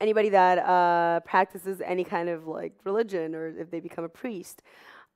anybody that uh, practices any kind of like religion, or if they become a priest.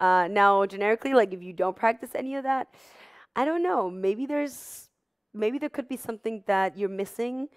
Uh, now, generically, like if you don't practice any of that, I don't know. Maybe there's maybe there could be something that you're missing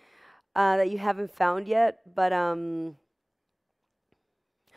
uh, that you haven't found yet, but um,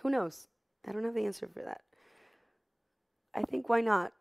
who knows? I don't have the answer for that. I think why not?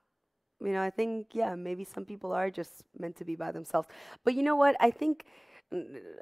You know, I think yeah, maybe some people are just meant to be by themselves. But you know what? I think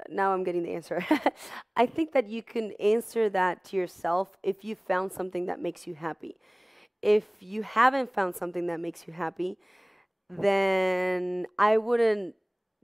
now I'm getting the answer. I think that you can answer that to yourself if you found something that makes you happy. If you haven't found something that makes you happy, then I wouldn't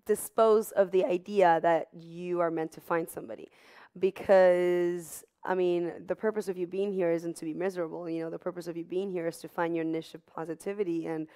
dispose of the idea that you are meant to find somebody because I mean, the purpose of you being here isn't to be miserable. You know, the purpose of you being here is to find your niche of positivity and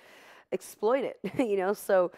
exploit it. you know, so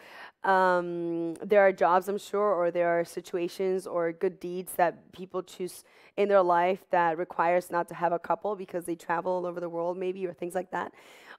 um, there are jobs, I'm sure, or there are situations or good deeds that people choose in their life that requires not to have a couple because they travel all over the world, maybe, or things like that.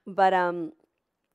But um,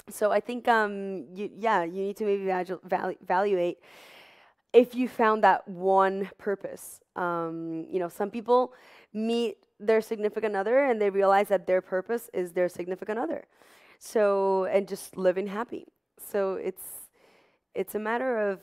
so I think, um, you, yeah, you need to maybe valu- valu- evaluate if you found that one purpose. Um, you know, some people meet their significant other and they realize that their purpose is their significant other. So, and just living happy. So it's it's a matter of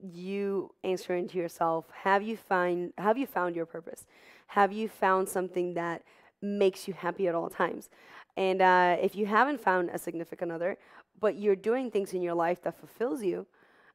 you answering to yourself, have you find have you found your purpose? Have you found something that makes you happy at all times? And uh, if you haven't found a significant other, but you're doing things in your life that fulfills you,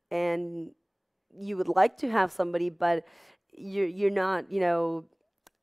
and you would like to have somebody, but you're you're not, you know,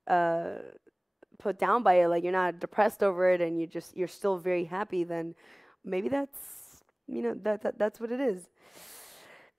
uh, put down by it, like you're not depressed over it, and you just you're still very happy, then maybe that's you know that, that that's what it is.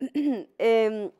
um,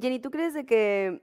Jenny, ¿tú crees de que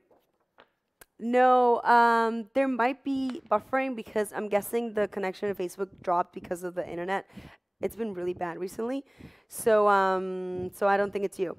no, um, there might be buffering because I'm guessing the connection to Facebook dropped because of the internet. It's been really bad recently, so um, so I don't think it's you.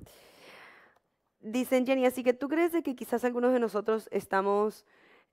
Dicen Jenny, así que tú crees de que quizás algunos de nosotros estamos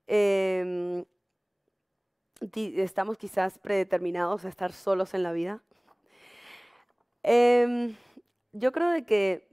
em, estamos quizás predeterminados a estar solos en la vida. Em, yo creo de que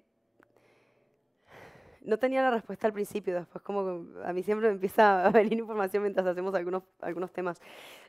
no tenía la respuesta al principio, después como a mí siempre me empieza a venir información mientras hacemos algunos, algunos temas.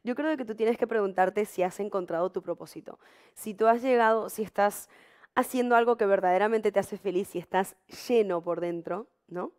Yo creo que tú tienes que preguntarte si has encontrado tu propósito. Si tú has llegado, si estás haciendo algo que verdaderamente te hace feliz, si estás lleno por dentro, ¿no?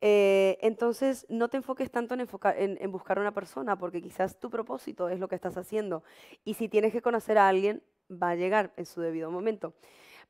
Eh, entonces, no te enfoques tanto en, enfocar, en, en, buscar una persona, porque quizás tu propósito es lo que estás haciendo. Y si tienes que conocer a alguien, va a llegar en su debido momento.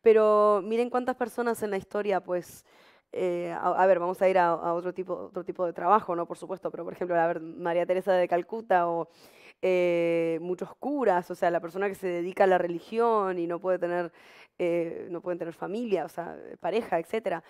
Pero miren cuántas personas en la historia, pues, eh, a, ver, vamos a ir a, otro, tipo, otro tipo de trabajo, ¿no? Por supuesto, pero por ejemplo, a ver, María Teresa de Calcuta o eh, muchos curas, o sea, la persona que se dedica a la religión y no puede tener, eh, no pueden tener familia, o sea, pareja, etc.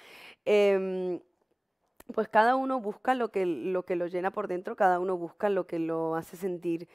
Pues cada uno busca lo que, lo que lo llena por dentro, cada uno busca lo que lo hace sentir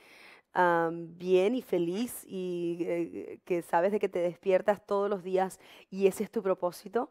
bien y feliz y que sabes de que te despiertas todos los días y ese es tu propósito.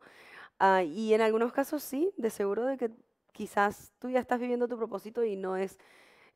Ah, y en algunos casos sí, de seguro de que quizás tú ya estás viviendo tu propósito y no es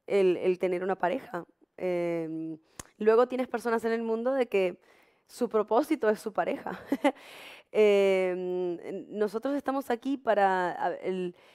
el, tener una pareja. Em, luego tienes personas en el mundo de que su propósito es su pareja. Em, nosotros estamos aquí para... El, eh,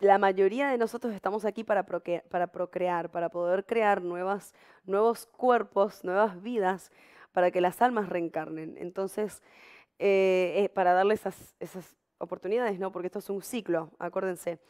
la mayoría de nosotros estamos aquí para, procrear, para poder crear nuevos cuerpos, nuevas vidas, para que las almas reencarnen. Entonces, eh, eh, para darle esas, esas oportunidades, ¿no? Porque esto es un ciclo, acuérdense.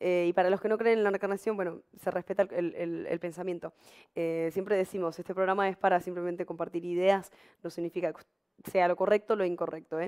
Eh, y para los que no creen en la reencarnación, bueno, se respeta el, el, pensamiento. siempre decimos, este programa es para simplemente compartir ideas, no significa que sea lo correcto o lo incorrecto.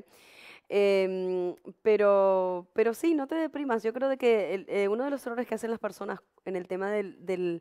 Em, pero, pero sí, no te deprimas. Yo creo de que uno de los errores que hacen las personas en el tema de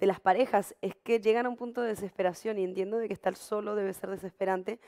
las parejas es que llegan a un punto de desesperación y entiendo de que estar solo debe ser desesperante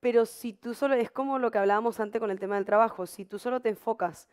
pero si tú solo, es como lo que hablábamos antes con el tema del trabajo, si tú solo te enfocas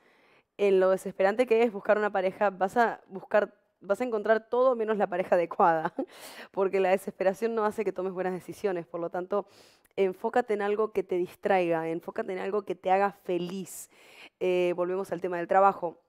en lo desesperante que es buscar una pareja, vas a buscar, vas a encontrar todo menos la pareja adecuada, porque la desesperación no hace que tomes buenas decisiones. Por lo tanto, enfócate en algo que te distraiga, enfócate en algo que te haga feliz. Eh, volvemos al tema del trabajo.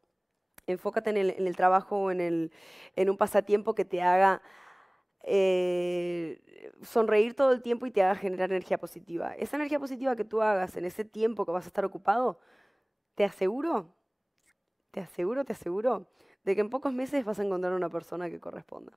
Enfócate en el, trabajo, en, en un pasatiempo que te haga eh, sonreír todo el tiempo y te haga generar energía positiva. Esa energía positiva que tú hagas en ese tiempo que vas a estar ocupado, te aseguro, te aseguro, te aseguro, de que en pocos meses vas a encontrar una persona que corresponda.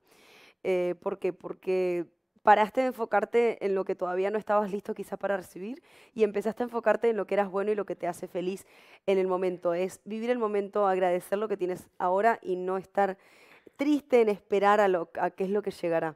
Eh, ¿Por qué? Porque paraste de enfocarte en lo que todavía no estabas listo quizás para recibir y empezaste a enfocarte en lo que eras bueno y lo que te hace feliz en el momento. Es vivir el momento, agradecer lo que tienes ahora y no estar triste en esperar a, lo, a qué es lo que llegará.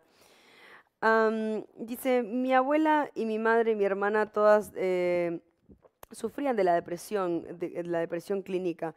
dice, mi abuela y mi madre y mi hermana todas eh, sufrían de la depresión, de, la depresión clínica.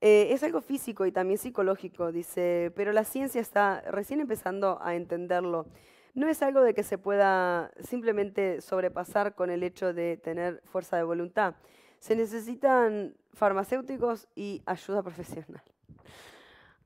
Eh, es algo físico y también psicológico, dice, pero la ciencia está recién empezando a entenderlo. No es algo de que se pueda simplemente sobrepasar con el hecho de tener fuerza de voluntad. Se necesitan farmacéuticos y ayuda profesional.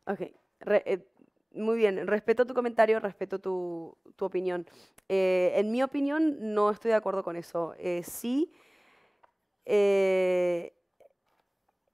Ok. Eh, muy bien, respeto tu comentario, respeto tu, opinión. Eh, en mi opinión, no estoy de acuerdo con eso. Eh, sí,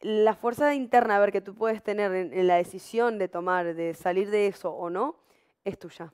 la fuerza interna, a ver, que tú puedes tener en, la decisión de tomar, de salir de eso o no, es tuya.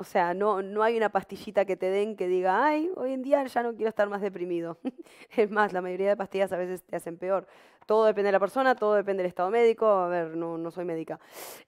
O sea, no, no hay una pastillita que te den que diga, ay, hoy en día ya no quiero estar más deprimido. es más, la mayoría de pastillas a veces te hacen peor. Todo depende de la persona, todo depende del estado médico. A ver, no, no soy médica.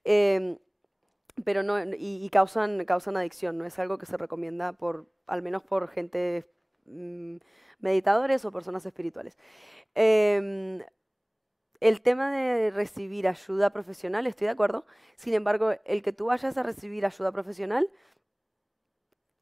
Em, pero no, y, causan, causan adicción, no es algo que se recomienda por, al menos por gente mm, meditadores o personas espirituales. Em, el tema de recibir ayuda profesional, estoy de acuerdo. Sin embargo, el que tú vayas a recibir ayuda profesional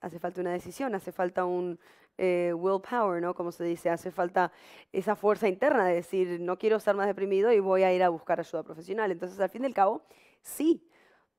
hace falta una decisión, hace falta un eh, willpower, ¿no? Como se dice, hace falta esa fuerza interna de decir, no quiero estar más deprimido y voy a ir a buscar ayuda profesional. Entonces, al fin y al cabo, sí,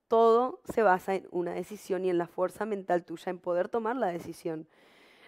todo se basa en una decisión y en la fuerza mental tuya en poder tomar la decisión.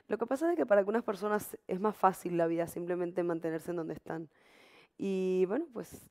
Lo que pasa es que para algunas personas es más fácil la vida simplemente mantenerse en donde están. Y bueno, pues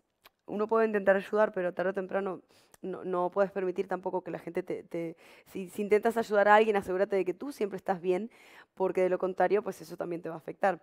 uno puede intentar ayudar, pero tarde o temprano no, puedes permitir tampoco que la gente te... si, intentas ayudar a alguien, asegúrate de que tú siempre estás bien, porque de lo contrario, pues eso también te va a afectar.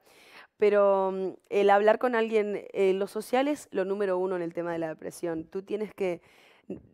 Pero mm, el hablar con alguien, eh, lo social es lo número uno en el tema de la depresión. Tú tienes que,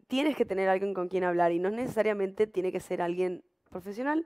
tienes que tener alguien con quien hablar y no necesariamente tiene que ser alguien profesional.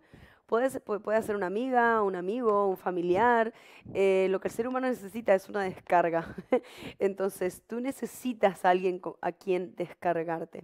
Puede, puede ser una amiga, un amigo, un familiar. Eh, lo que el ser humano necesita es una descarga. Entonces, tú necesitas a alguien a quien descargarte.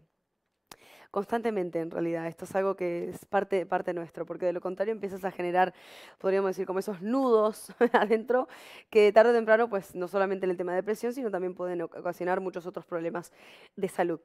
Constantemente, en realidad. Esto es algo que es parte, parte nuestro, porque de lo contrario empiezas a generar, podríamos decir, como esos nudos adentro, que tarde o temprano, pues no solamente en el tema de depresión, sino también pueden ocasionar muchos otros problemas de salud.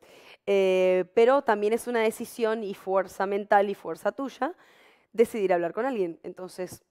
Eh, pero también es una decisión y fuerza mental y fuerza tuya decidir hablar con alguien. Entonces,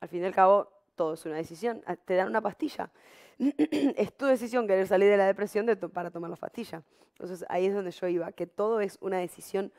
al fin y al cabo, todo es una decisión. Ah, te dan una pastilla. es tu decisión querer salir de la depresión para tomar la pastilla. Entonces, ahí es donde yo iba, que todo es una decisión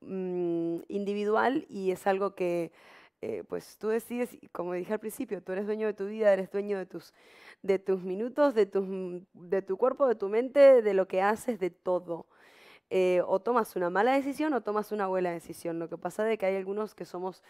mm, individual y es algo que, eh, pues, tú decides, como dije al principio, tú eres dueño de tu vida, eres dueño de tus, de tus minutos, de, tus, de tu cuerpo, de tu mente, de lo que haces, de todo. Eh, o tomas una mala decisión o tomas una buena decisión. Lo que pasa es que hay algunos que somos,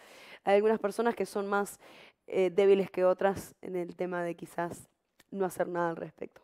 hay algunas personas que son más eh, débiles que otras en el tema de quizás no hacer nada al respecto.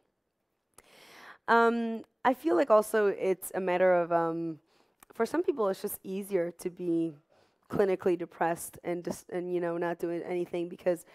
Um, I feel like also it's a matter of, um, for some people, it's just easier to be clinically depressed and just and you know not doing anything because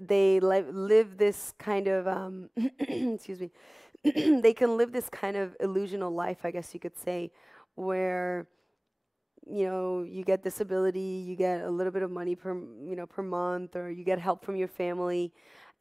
they li- live this kind of um, excuse me they can live this kind of illusional life, I guess you could say, where you know you get disability, you get a little bit of money per you know per month, or you get help from your family,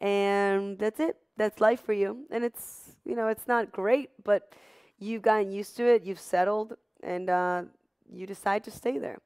and that's it. That's life for you, and it's you know it's not great, but you've gotten used to it, you've settled, and uh, you decide to stay there.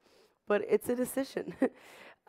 But it's a decision.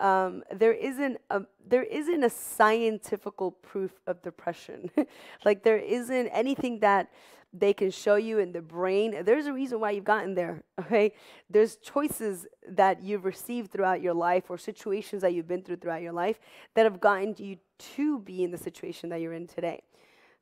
um, there isn't a there isn't a scientific proof of depression. like there isn't anything that they can show you in the brain. There's a reason why you've gotten there. Okay, there's choices that you've received throughout your life, or situations that you've been through throughout your life that have gotten you to be in the situation that you're in today.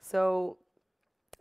So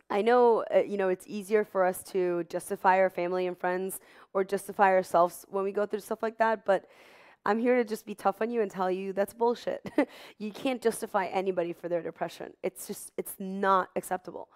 I know, uh, you know, it's easier for us to justify our family and friends or justify ourselves when we go through stuff like that, but I'm here to just be tough on you and tell you that's bullshit. you can't justify anybody for their depression. It's just, it's not acceptable.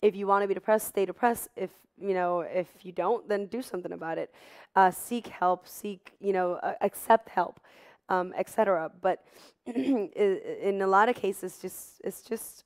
If you want to be depressed, stay depressed. If you know, if you don't, then do something about it. Uh, seek help. Seek, you know, uh, accept help, um, etc. But in a lot of cases, just it's just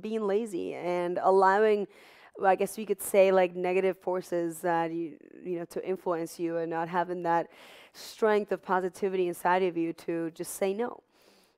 being lazy and allowing well, I guess we could say like negative forces that you you know to influence you and not having that strength of positivity inside of you to just say no.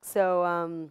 So um,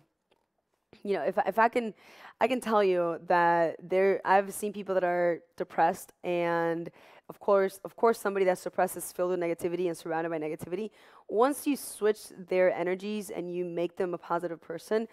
you know, if if I can, I can tell you that there I've seen people that are depressed and of course, of course, somebody that's depressed is filled with negativity and surrounded by negativity. Once you switch their energies and you make them a positive person,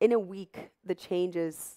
in a week the change is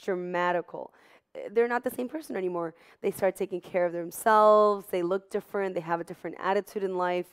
dramatical they're not the same person anymore. They start taking care of themselves. They look different. They have a different attitude in life.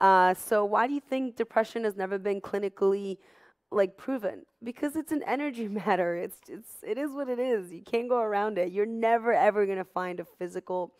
Uh, so why do you think depression has never been clinically like proven? Because it's an energy matter. It's it's it is what it is. You can't go around it. You're never ever gonna find a physical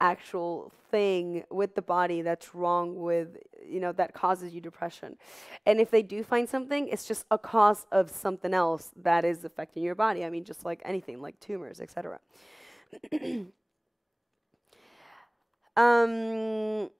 actual thing with the body that's wrong with you know that causes you depression. And if they do find something it's just a cause of something else that is affecting your body. I mean just like anything like tumors etc um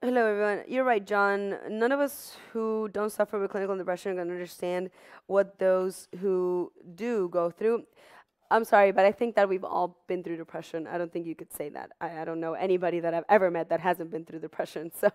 hello everyone. You're right john. None of us who don't suffer with clinical depression to understand what those who do go through I'm sorry, but I think that we've all been through depression. I don't think you could say that. I, I don't know anybody that I've ever met that hasn't been through depression. So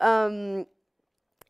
um,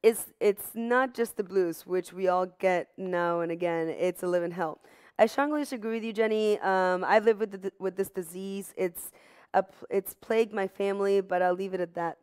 it's, it's not just the blues, which we all get now and again. It's a living hell. I strongly disagree with you, Jenny. Um, I live with, the, with this disease. It's, a, it's plagued my family, but I'll leave it at that.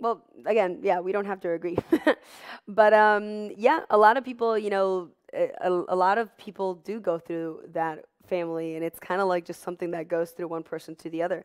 well, again, yeah, we don't have to agree. but um, yeah, a lot of people, you know, a, a lot of people do go through that family, and it's kind of like just something that goes through one person to the other.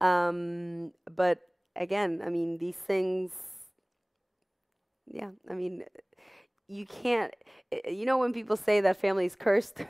Um, but again, I mean, these things, yeah, I mean, you can't, you know, when people say that family is cursed,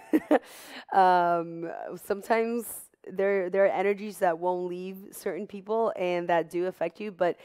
um, sometimes there there are energies that won't leave certain people and that do affect you, but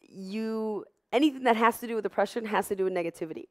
you anything that has to do with depression has to do with negativity.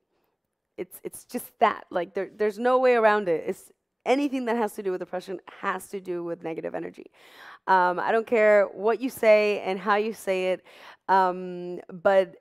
It's it's just that. Like there there's no way around it. It's anything that has to do with depression has to do with negative energy. Um, I don't care what you say and how you say it, um, but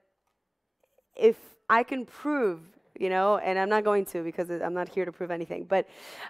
if I can prove, you know, and I'm not going to because I'm not here to prove anything, but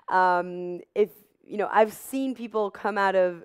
um, if, you know, I've seen people come out of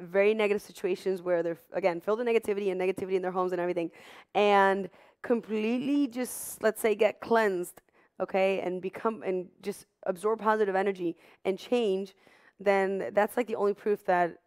very negative situations where they're, again, filled with negativity and negativity in their homes and everything, and completely just, let's say, get cleansed okay, and become and just absorb positive energy and change, then that's like the only proof that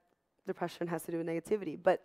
depression has to do with negativity. But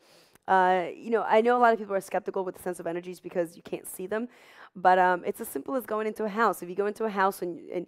uh, you know, I know a lot of people are skeptical with the sense of energies because you can't see them, but um, it's as simple as going into a house. If you go into a house and, and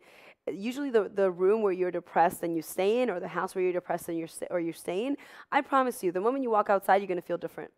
usually the, the room where you're depressed and you stay in, or the house where you're depressed and you're or you're staying, I promise you, the moment you walk outside, you're to feel different.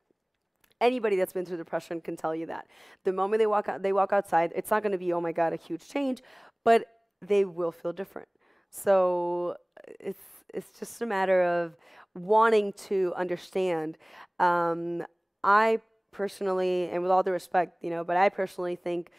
Anybody that's been through depression can tell you that. The moment they walk out, they walk outside, it's not going to be oh my god a huge change, but they will feel different. So it's it's just a matter of wanting to understand. Um, I personally, and with all due respect, you know, but I personally think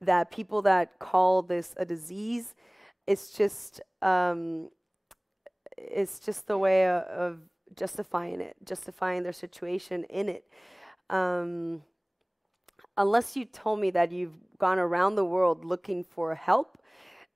that people that call this a disease, it's just um, it's just the way of, of justifying it, justifying their situation in it um, unless you told me that you've gone around the world looking for help,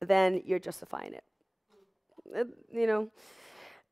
then you're justifying it. Uh, you know.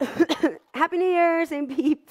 Happy New Year, same Pete.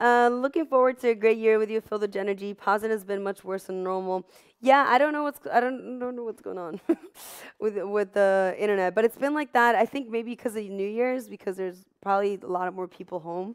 Uh, looking forward to a great year with you, filled with energy. Positive has been much worse than normal. Yeah, I don't know what's I don't don't know what's going on with with the internet, but it's been like that. I think maybe because of New Year's, because there's probably a lot of more people home.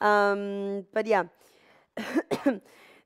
Um, but yeah,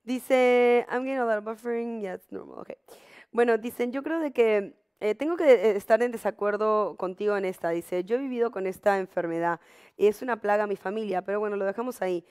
dice, I'm getting a lot of buffering, yeah, it's normal, okay. Bueno, dicen, yo creo de que eh, tengo que eh, estar en desacuerdo contigo en esta. Dice, yo he vivido con esta enfermedad y es una plaga a mi familia, pero bueno, lo dejamos ahí.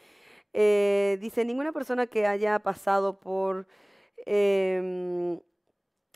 Eh, dice, ninguna persona que haya pasado por em,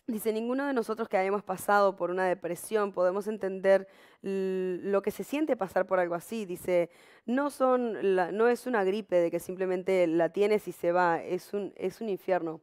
Dice, ninguno de nosotros que hayamos pasado por una depresión podemos entender lo que se siente pasar por algo así. Dice, no, son no es una gripe de que simplemente la tienes y se va, es un, es un infierno.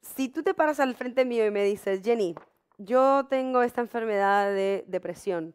Si tú te paras al frente mío y me dices, Jenny, yo tengo esta enfermedad de depresión,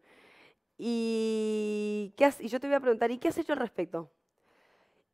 y, ¿qué y yo te voy a preguntar, ¿y qué has hecho al respecto?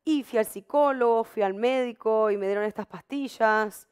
Y fui al psicólogo, fui al médico y me dieron estas pastillas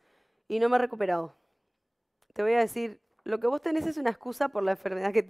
y no me he recuperado te voy a decir, lo que vos tenés es una excusa por la enfermedad que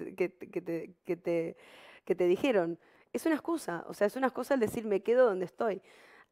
te, dijeron. Es una excusa, o sea, es una excusa el decir, me quedo donde estoy.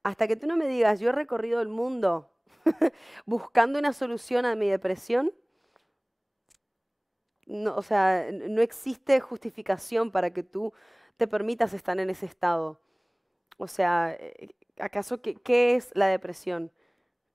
Hasta que tú no me digas, yo he recorrido el mundo buscando una solución a mi depresión, no, o sea, no existe justificación para que tú te permitas estar en ese estado. O sea, eh, ¿acaso qué, qué es la depresión?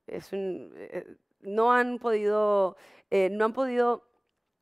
Es un, eh, no han podido, eh, no han podido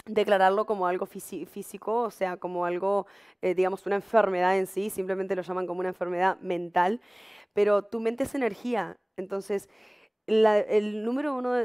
declararlo como algo físico, o sea, como algo, eh, digamos, una enfermedad en sí, simplemente lo llaman como una enfermedad mental, pero tu mente es energía, entonces el número uno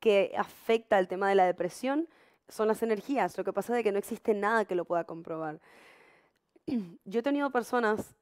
que afecta al tema de la depresión son las energías, lo que pasa es que no existe nada que lo pueda comprobar. Yo he tenido personas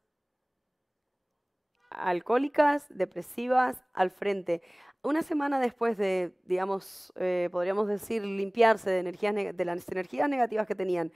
alcohólicas, depresivas, al frente una semana después de, digamos, eh, podríamos decir, limpiarse de, energías de las energías negativas que tenían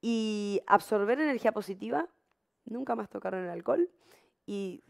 y absorber energía positiva, nunca más tocaron el alcohol y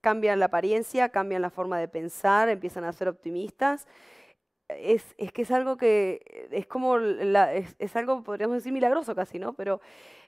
cambian la apariencia, cambian la forma de pensar, empiezan a ser optimistas. Es, es que es algo que es como, la, es, algo, podríamos decir, milagroso casi, ¿no? Pero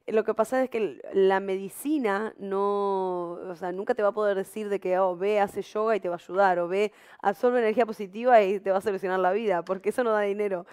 lo que pasa es que la medicina no, o sea, nunca te va a poder decir de que, oh, ve, hace yoga y te va a ayudar, o ve, absorbe energía positiva y te va a solucionar la vida, porque eso no da dinero.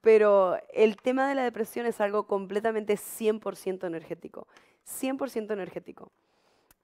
Pero el tema de la depresión es algo completamente 100% energético, 100% energético.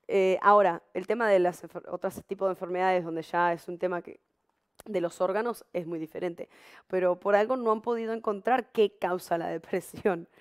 Eh, ahora, el tema de las otros tipos de enfermedades, donde ya es un tema que de los órganos es muy diferente, pero por algo no han podido encontrar qué causa la depresión.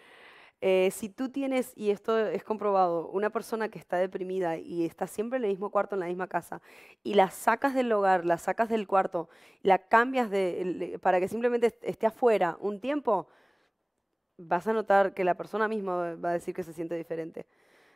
Eh, si tú tienes, y esto es comprobado, una persona que está deprimida y está siempre en el mismo cuarto, en la misma casa, y la sacas del hogar, la sacas del cuarto, la cambias de, para que simplemente esté afuera un tiempo, vas a notar que la persona misma va a decir que se siente diferente.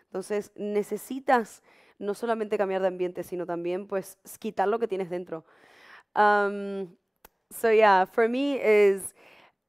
Entonces, necesitas no solamente cambiar de ambiente, sino también pues quitar lo que tienes dentro. Um, so yeah, for me is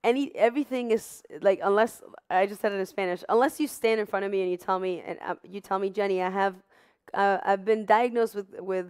any everything is like unless I just said it in Spanish. Unless you stand in front of me and you tell me and uh, you tell me, Jenny, I have uh, I've been diagnosed with with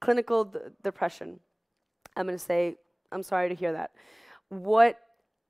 clinical d- depression. I'm going to say I'm sorry to hear that. What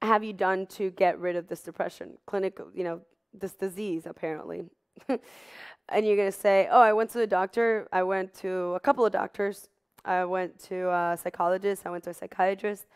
have you done to get rid of this depression? Clinical, you know, this disease apparently. and you're going to say, "Oh, I went to the doctor. I went to a couple of doctors. I went to a psychologist. I went to a psychiatrist."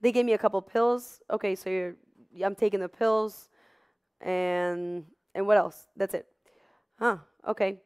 They gave me a couple pills. Okay, so you're, I'm taking the pills, and and what else? That's it. Huh? Okay.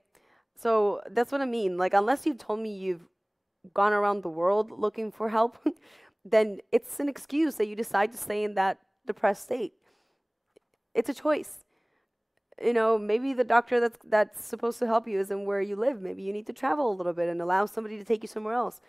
So that's what I mean. Like unless you've told me you've gone around the world looking for help, then it's an excuse that you decide to stay in that depressed state. It's a choice. You know, maybe the doctor that's that's supposed to help you isn't where you live. Maybe you need to travel a little bit and allow somebody to take you somewhere else.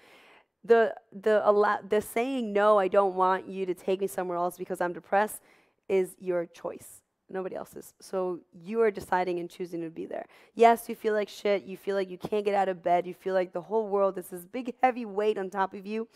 The the the saying no i don't want you to take me somewhere else because i'm depressed is your choice. Nobody else's. So you are deciding and choosing to be there. Yes you feel like shit. You feel like you can't get out of bed. You feel like the whole world is this big heavy weight on top of you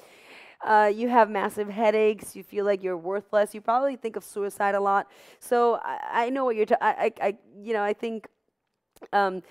uh, you have massive headaches you feel like you're worthless you probably think of suicide a lot so i, I know what you're ta- I, I, I you know i think um,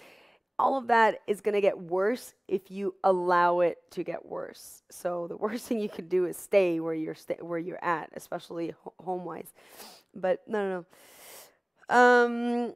all of that is going to get worse if you allow it to get worse. So the worst thing you can do is stay where you're sta- where you're at, especially ho- home wise. But no, no, no. Um,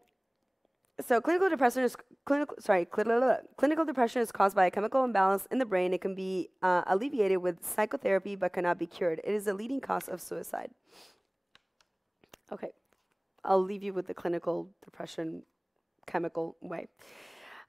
so clinical depression is clinical. Sorry, clinical depression is caused by a chemical imbalance in the brain. It can be uh, alleviated with psychotherapy, but cannot be cured. It is a leading cause of suicide. Okay, I'll leave you with the clinical depression chemical way.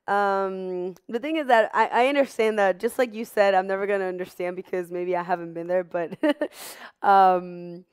Um, the thing is that I, I understand that just like you said, I'm never gonna understand because maybe I haven't been there, but um,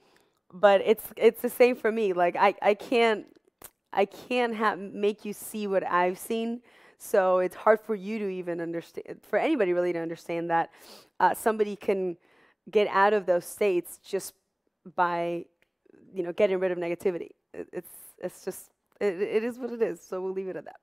but it's it's the same for me. Like I, I can't I can't make you see what I've seen. So it's hard for you to even understand, for anybody really to understand that uh, somebody can get out of those states just by, you know, getting rid of negativity. It, it's it's just it, it is what it is. So we'll leave it at that.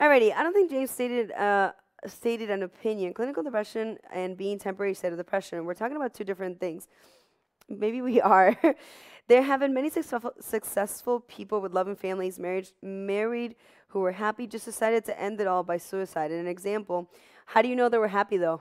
Alrighty, I don't think James stated uh, stated an opinion. Clinical depression and being temporary state of depression. We're talking about two different things. Maybe we are. There have been many successful, successful people with loving families, married, married, who were happy, just decided to end it all by suicide. And an example, how do you know they were happy though?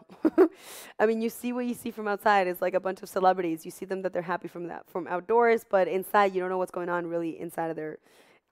I mean, you see what you see from outside. It's like a bunch of celebrities. You see them that they're happy from that from outdoors, but inside you don't know what's going on really inside of their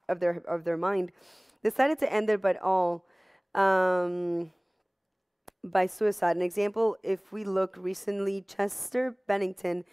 of their of their mind decided to end it but all um, by suicide. An example, if we look recently, Chester Bennington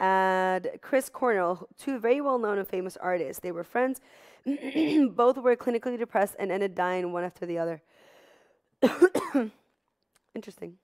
and Chris Cornell, two very well known and famous artists. They were friends. Both were clinically depressed and ended dying one after the other. Interesting.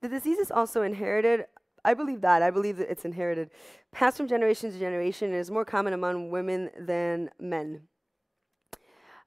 The disease is also inherited. I believe that. I believe that it's inherited. Passed from generation to generation, it is more common among women than men.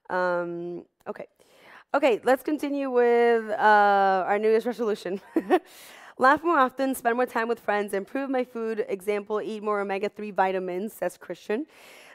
Um, okay. Okay, let's continue with uh, our New Year's resolution. Laugh more often, spend more time with friends, improve my food. Example, eat more omega 3 vitamins, says Christian.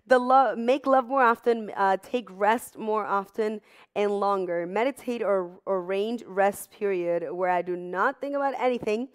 The love, make love more often, uh, take rest more often and longer. Meditate or arrange rest period where I do not think about anything.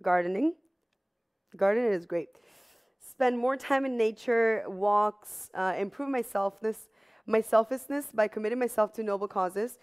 Gardening. Gardening is great. Spend more time in nature, walks, uh, improve my selfness my selfishness by committing myself to noble causes.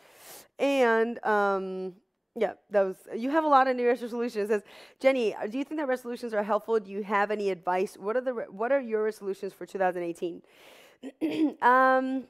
And um, yeah, those. You have a lot of New Year's resolutions. Jenny, uh, do you think that resolutions are helpful? Do you have any advice? What are the What are your resolutions for 2018? um,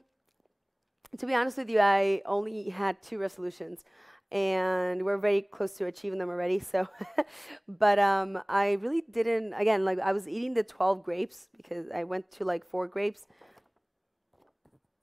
to be honest with you, I only had two resolutions, and we're very close to achieving them already. So, but um, I really didn't. Again, like I was eating the 12 grapes because I went to like four grapes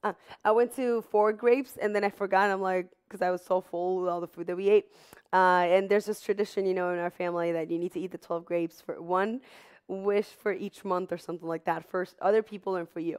uh, I went to four grapes and then I forgot. I'm like, because I was so full with all the food that we ate. Uh, and there's this tradition, you know, in our family that you need to eat the 12 grapes for one wish for each month or something like that for other people and for you.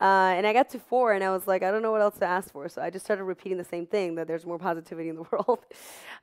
Uh, and I got to four, and I was like, I don't know what else to ask for. So I just started repeating the same thing that there's more positivity in the world.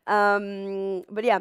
um, but yeah,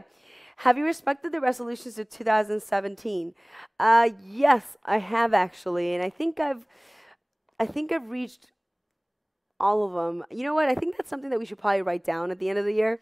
have you respected the resolutions of 2017? Uh, yes, I have actually, and I think I've, I think I've reached all of them. You know what? I think that's something that we should probably write down at the end of the year.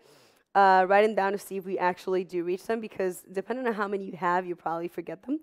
Uh, write them down to see if we actually do reach them, because depending on how many you have, you probably forget them.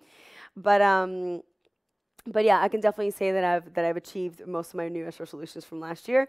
But um, but yeah, I can definitely say that I've that I've achieved most of my New Year's resolutions from last year,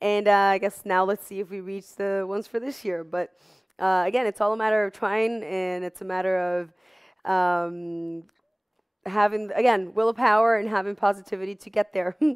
and uh, I guess now let's see if we reach the ones for this year. But uh, again, it's all a matter of trying, and it's a matter of um, having again willpower and having positivity to get there.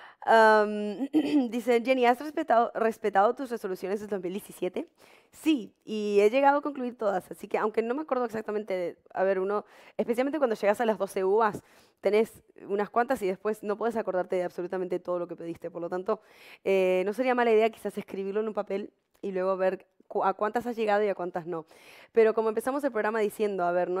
Um, dice Jenny, ¿has respetado, respetado tus resoluciones de 2017? Sí, y he llegado a concluir todas, así que aunque no me acuerdo exactamente, a ver, uno, especialmente cuando llegas a las 12 uvas, tenés unas cuantas y después no puedes acordarte de absolutamente todo lo que pediste, por lo tanto, eh, no sería mala idea quizás escribirlo en un papel y luego ver a cuántas has llegado y a cuántas no. Pero como empezamos el programa diciendo, a ver, no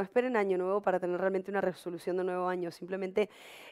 esperen año nuevo para tener realmente una resolución de nuevo año, simplemente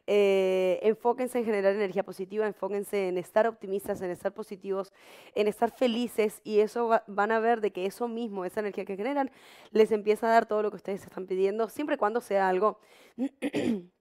eh, enfóquense en generar energía positiva, enfóquense en estar optimistas, en estar positivos, en estar felices y eso van a ver de que eso mismo, esa energía que generan, les empieza a dar todo lo que ustedes están pidiendo, siempre y cuando sea algo...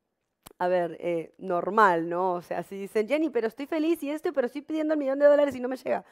a ver, eh, normal, ¿no? O sea, si dicen, Jenny, pero estoy feliz y esto, pero estoy pidiendo el millón de dólares y no me llega.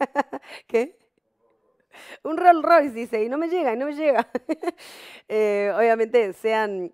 ¿Qué? Un Rolls Royce, dice, y no me llega, y no me llega. Eh, obviamente, sean,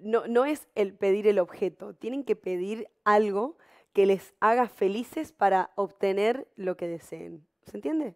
no, no es el pedir el objeto, tienen que pedir algo que les haga felices para obtener lo que deseen. ¿Se entiende?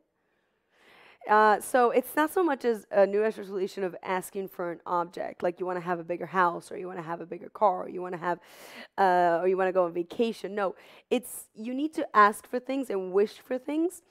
Uh, so it's not so much as a New Year's resolution of asking for an object, like you want to have a bigger house, or you want to have a bigger car, or you want to have, uh, or you want to go on vacation. No, it's you need to ask for things and wish for things,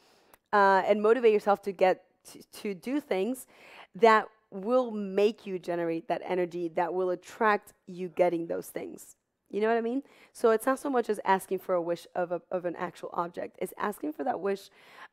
uh, and motivate yourself to get to, to do things that will make you generate that energy that will attract you getting those things. You know what I mean? So it's not so much as asking for a wish of, a, of an actual object. It's asking for that wish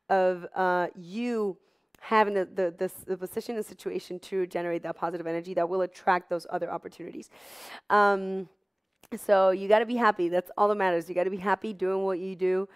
of uh, you having the, the, the, the, position and situation to generate that positive energy that will attract those other opportunities. Um, so you got to be happy. That's all that matters. You got to be happy doing what you do,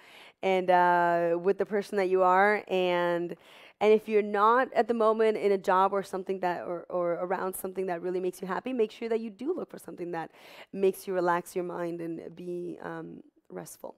and uh, with the person that you are. And and if you're not at the moment in a job or something that or, or around something that really makes you happy, make sure that you do look for something that makes you relax your mind and be um, restful.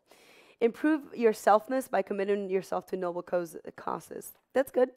Improve your selfness by committing yourself to noble causes. That's good.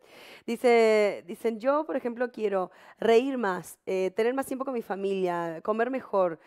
Dice, dicen, yo, por ejemplo, quiero reír más, eh, tener más tiempo con mi familia, comer mejor,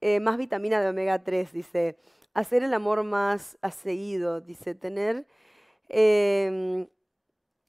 eh, más vitamina de omega 3, dice, hacer el amor más seguido, dice, tener, em,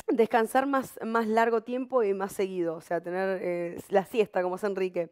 descansar más, más largo tiempo y más seguido, o sea, tener eh, la siesta, como hace Enrique.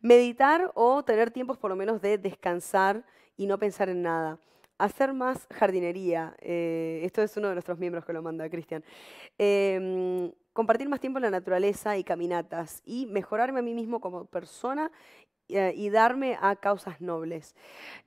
Meditar o tener tiempos por lo menos de descansar y no pensar en nada hacer más jardinería. Eh, esto es uno de nuestros miembros que lo manda, Cristian. Em, compartir más tiempo en la naturaleza y caminatas y mejorarme a mí mismo como persona y darme a causas nobles.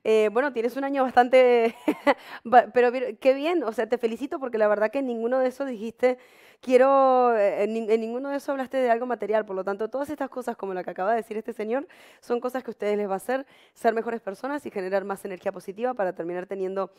Eh, bueno, tienes un año bastante, pero qué bien, o sea, te felicito porque la verdad que en ninguno de esos dijiste, quiero, eh, en, ninguno de esos hablaste de algo material, por lo tanto, todas estas cosas como la que acaba de decir este señor, son cosas que a ustedes les va a hacer ser mejores personas y generar más energía positiva para terminar teniendo,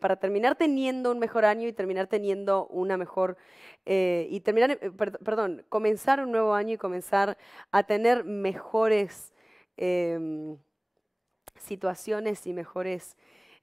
para terminar teniendo un mejor año y terminar teniendo una mejor, y terminar, perdón, comenzar un nuevo año y comenzar a tener mejores eh, situaciones y mejores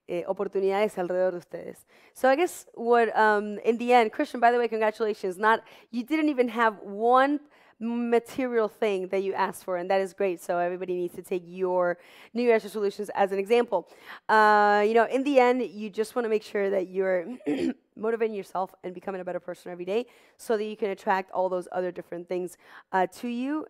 eh, oportunidades alrededor de ustedes. So I guess what, um, in the end, Christian, by the way, congratulations. Not you didn't even have one material thing that you asked for, and that is great. So everybody needs to take your New Year's resolutions as an example. Uh, you know, in the end, you just want to make sure that you're motivating yourself and becoming a better person every day, so that you can attract all those other different things uh, to you,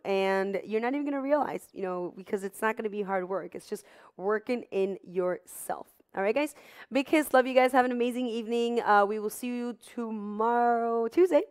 and you're not even going to realize, you know, because it's not going to be hard work. It's just working in yourself. All right, guys. Big kiss. Love you guys. Have an amazing evening. Uh, we will see you tomorrow, Tuesday,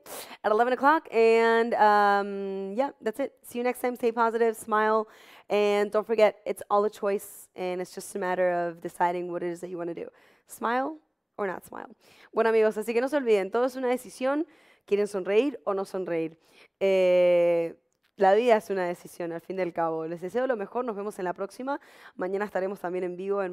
at 11 o'clock. And um, yeah, that's it. See you next time. Stay positive, smile, and don't forget, it's all a choice, and it's just a matter of deciding what it is that you want to do. Smile or not smile. Bueno amigos, así que no se olviden, todo es una decisión. ¿Quieren sonreír o no sonreír? Eh, la vida es una decisión, al fin al cabo. Les deseo lo mejor, nos vemos en la próxima. Mañana estaremos también en vivo en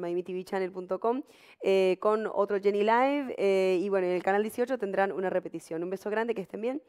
miamitvchannel.com eh, con otro Jenny Live. Eh, y bueno, en el canal 18 tendrán una repetición. Un beso grande, que estén bien.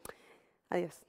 Adiós.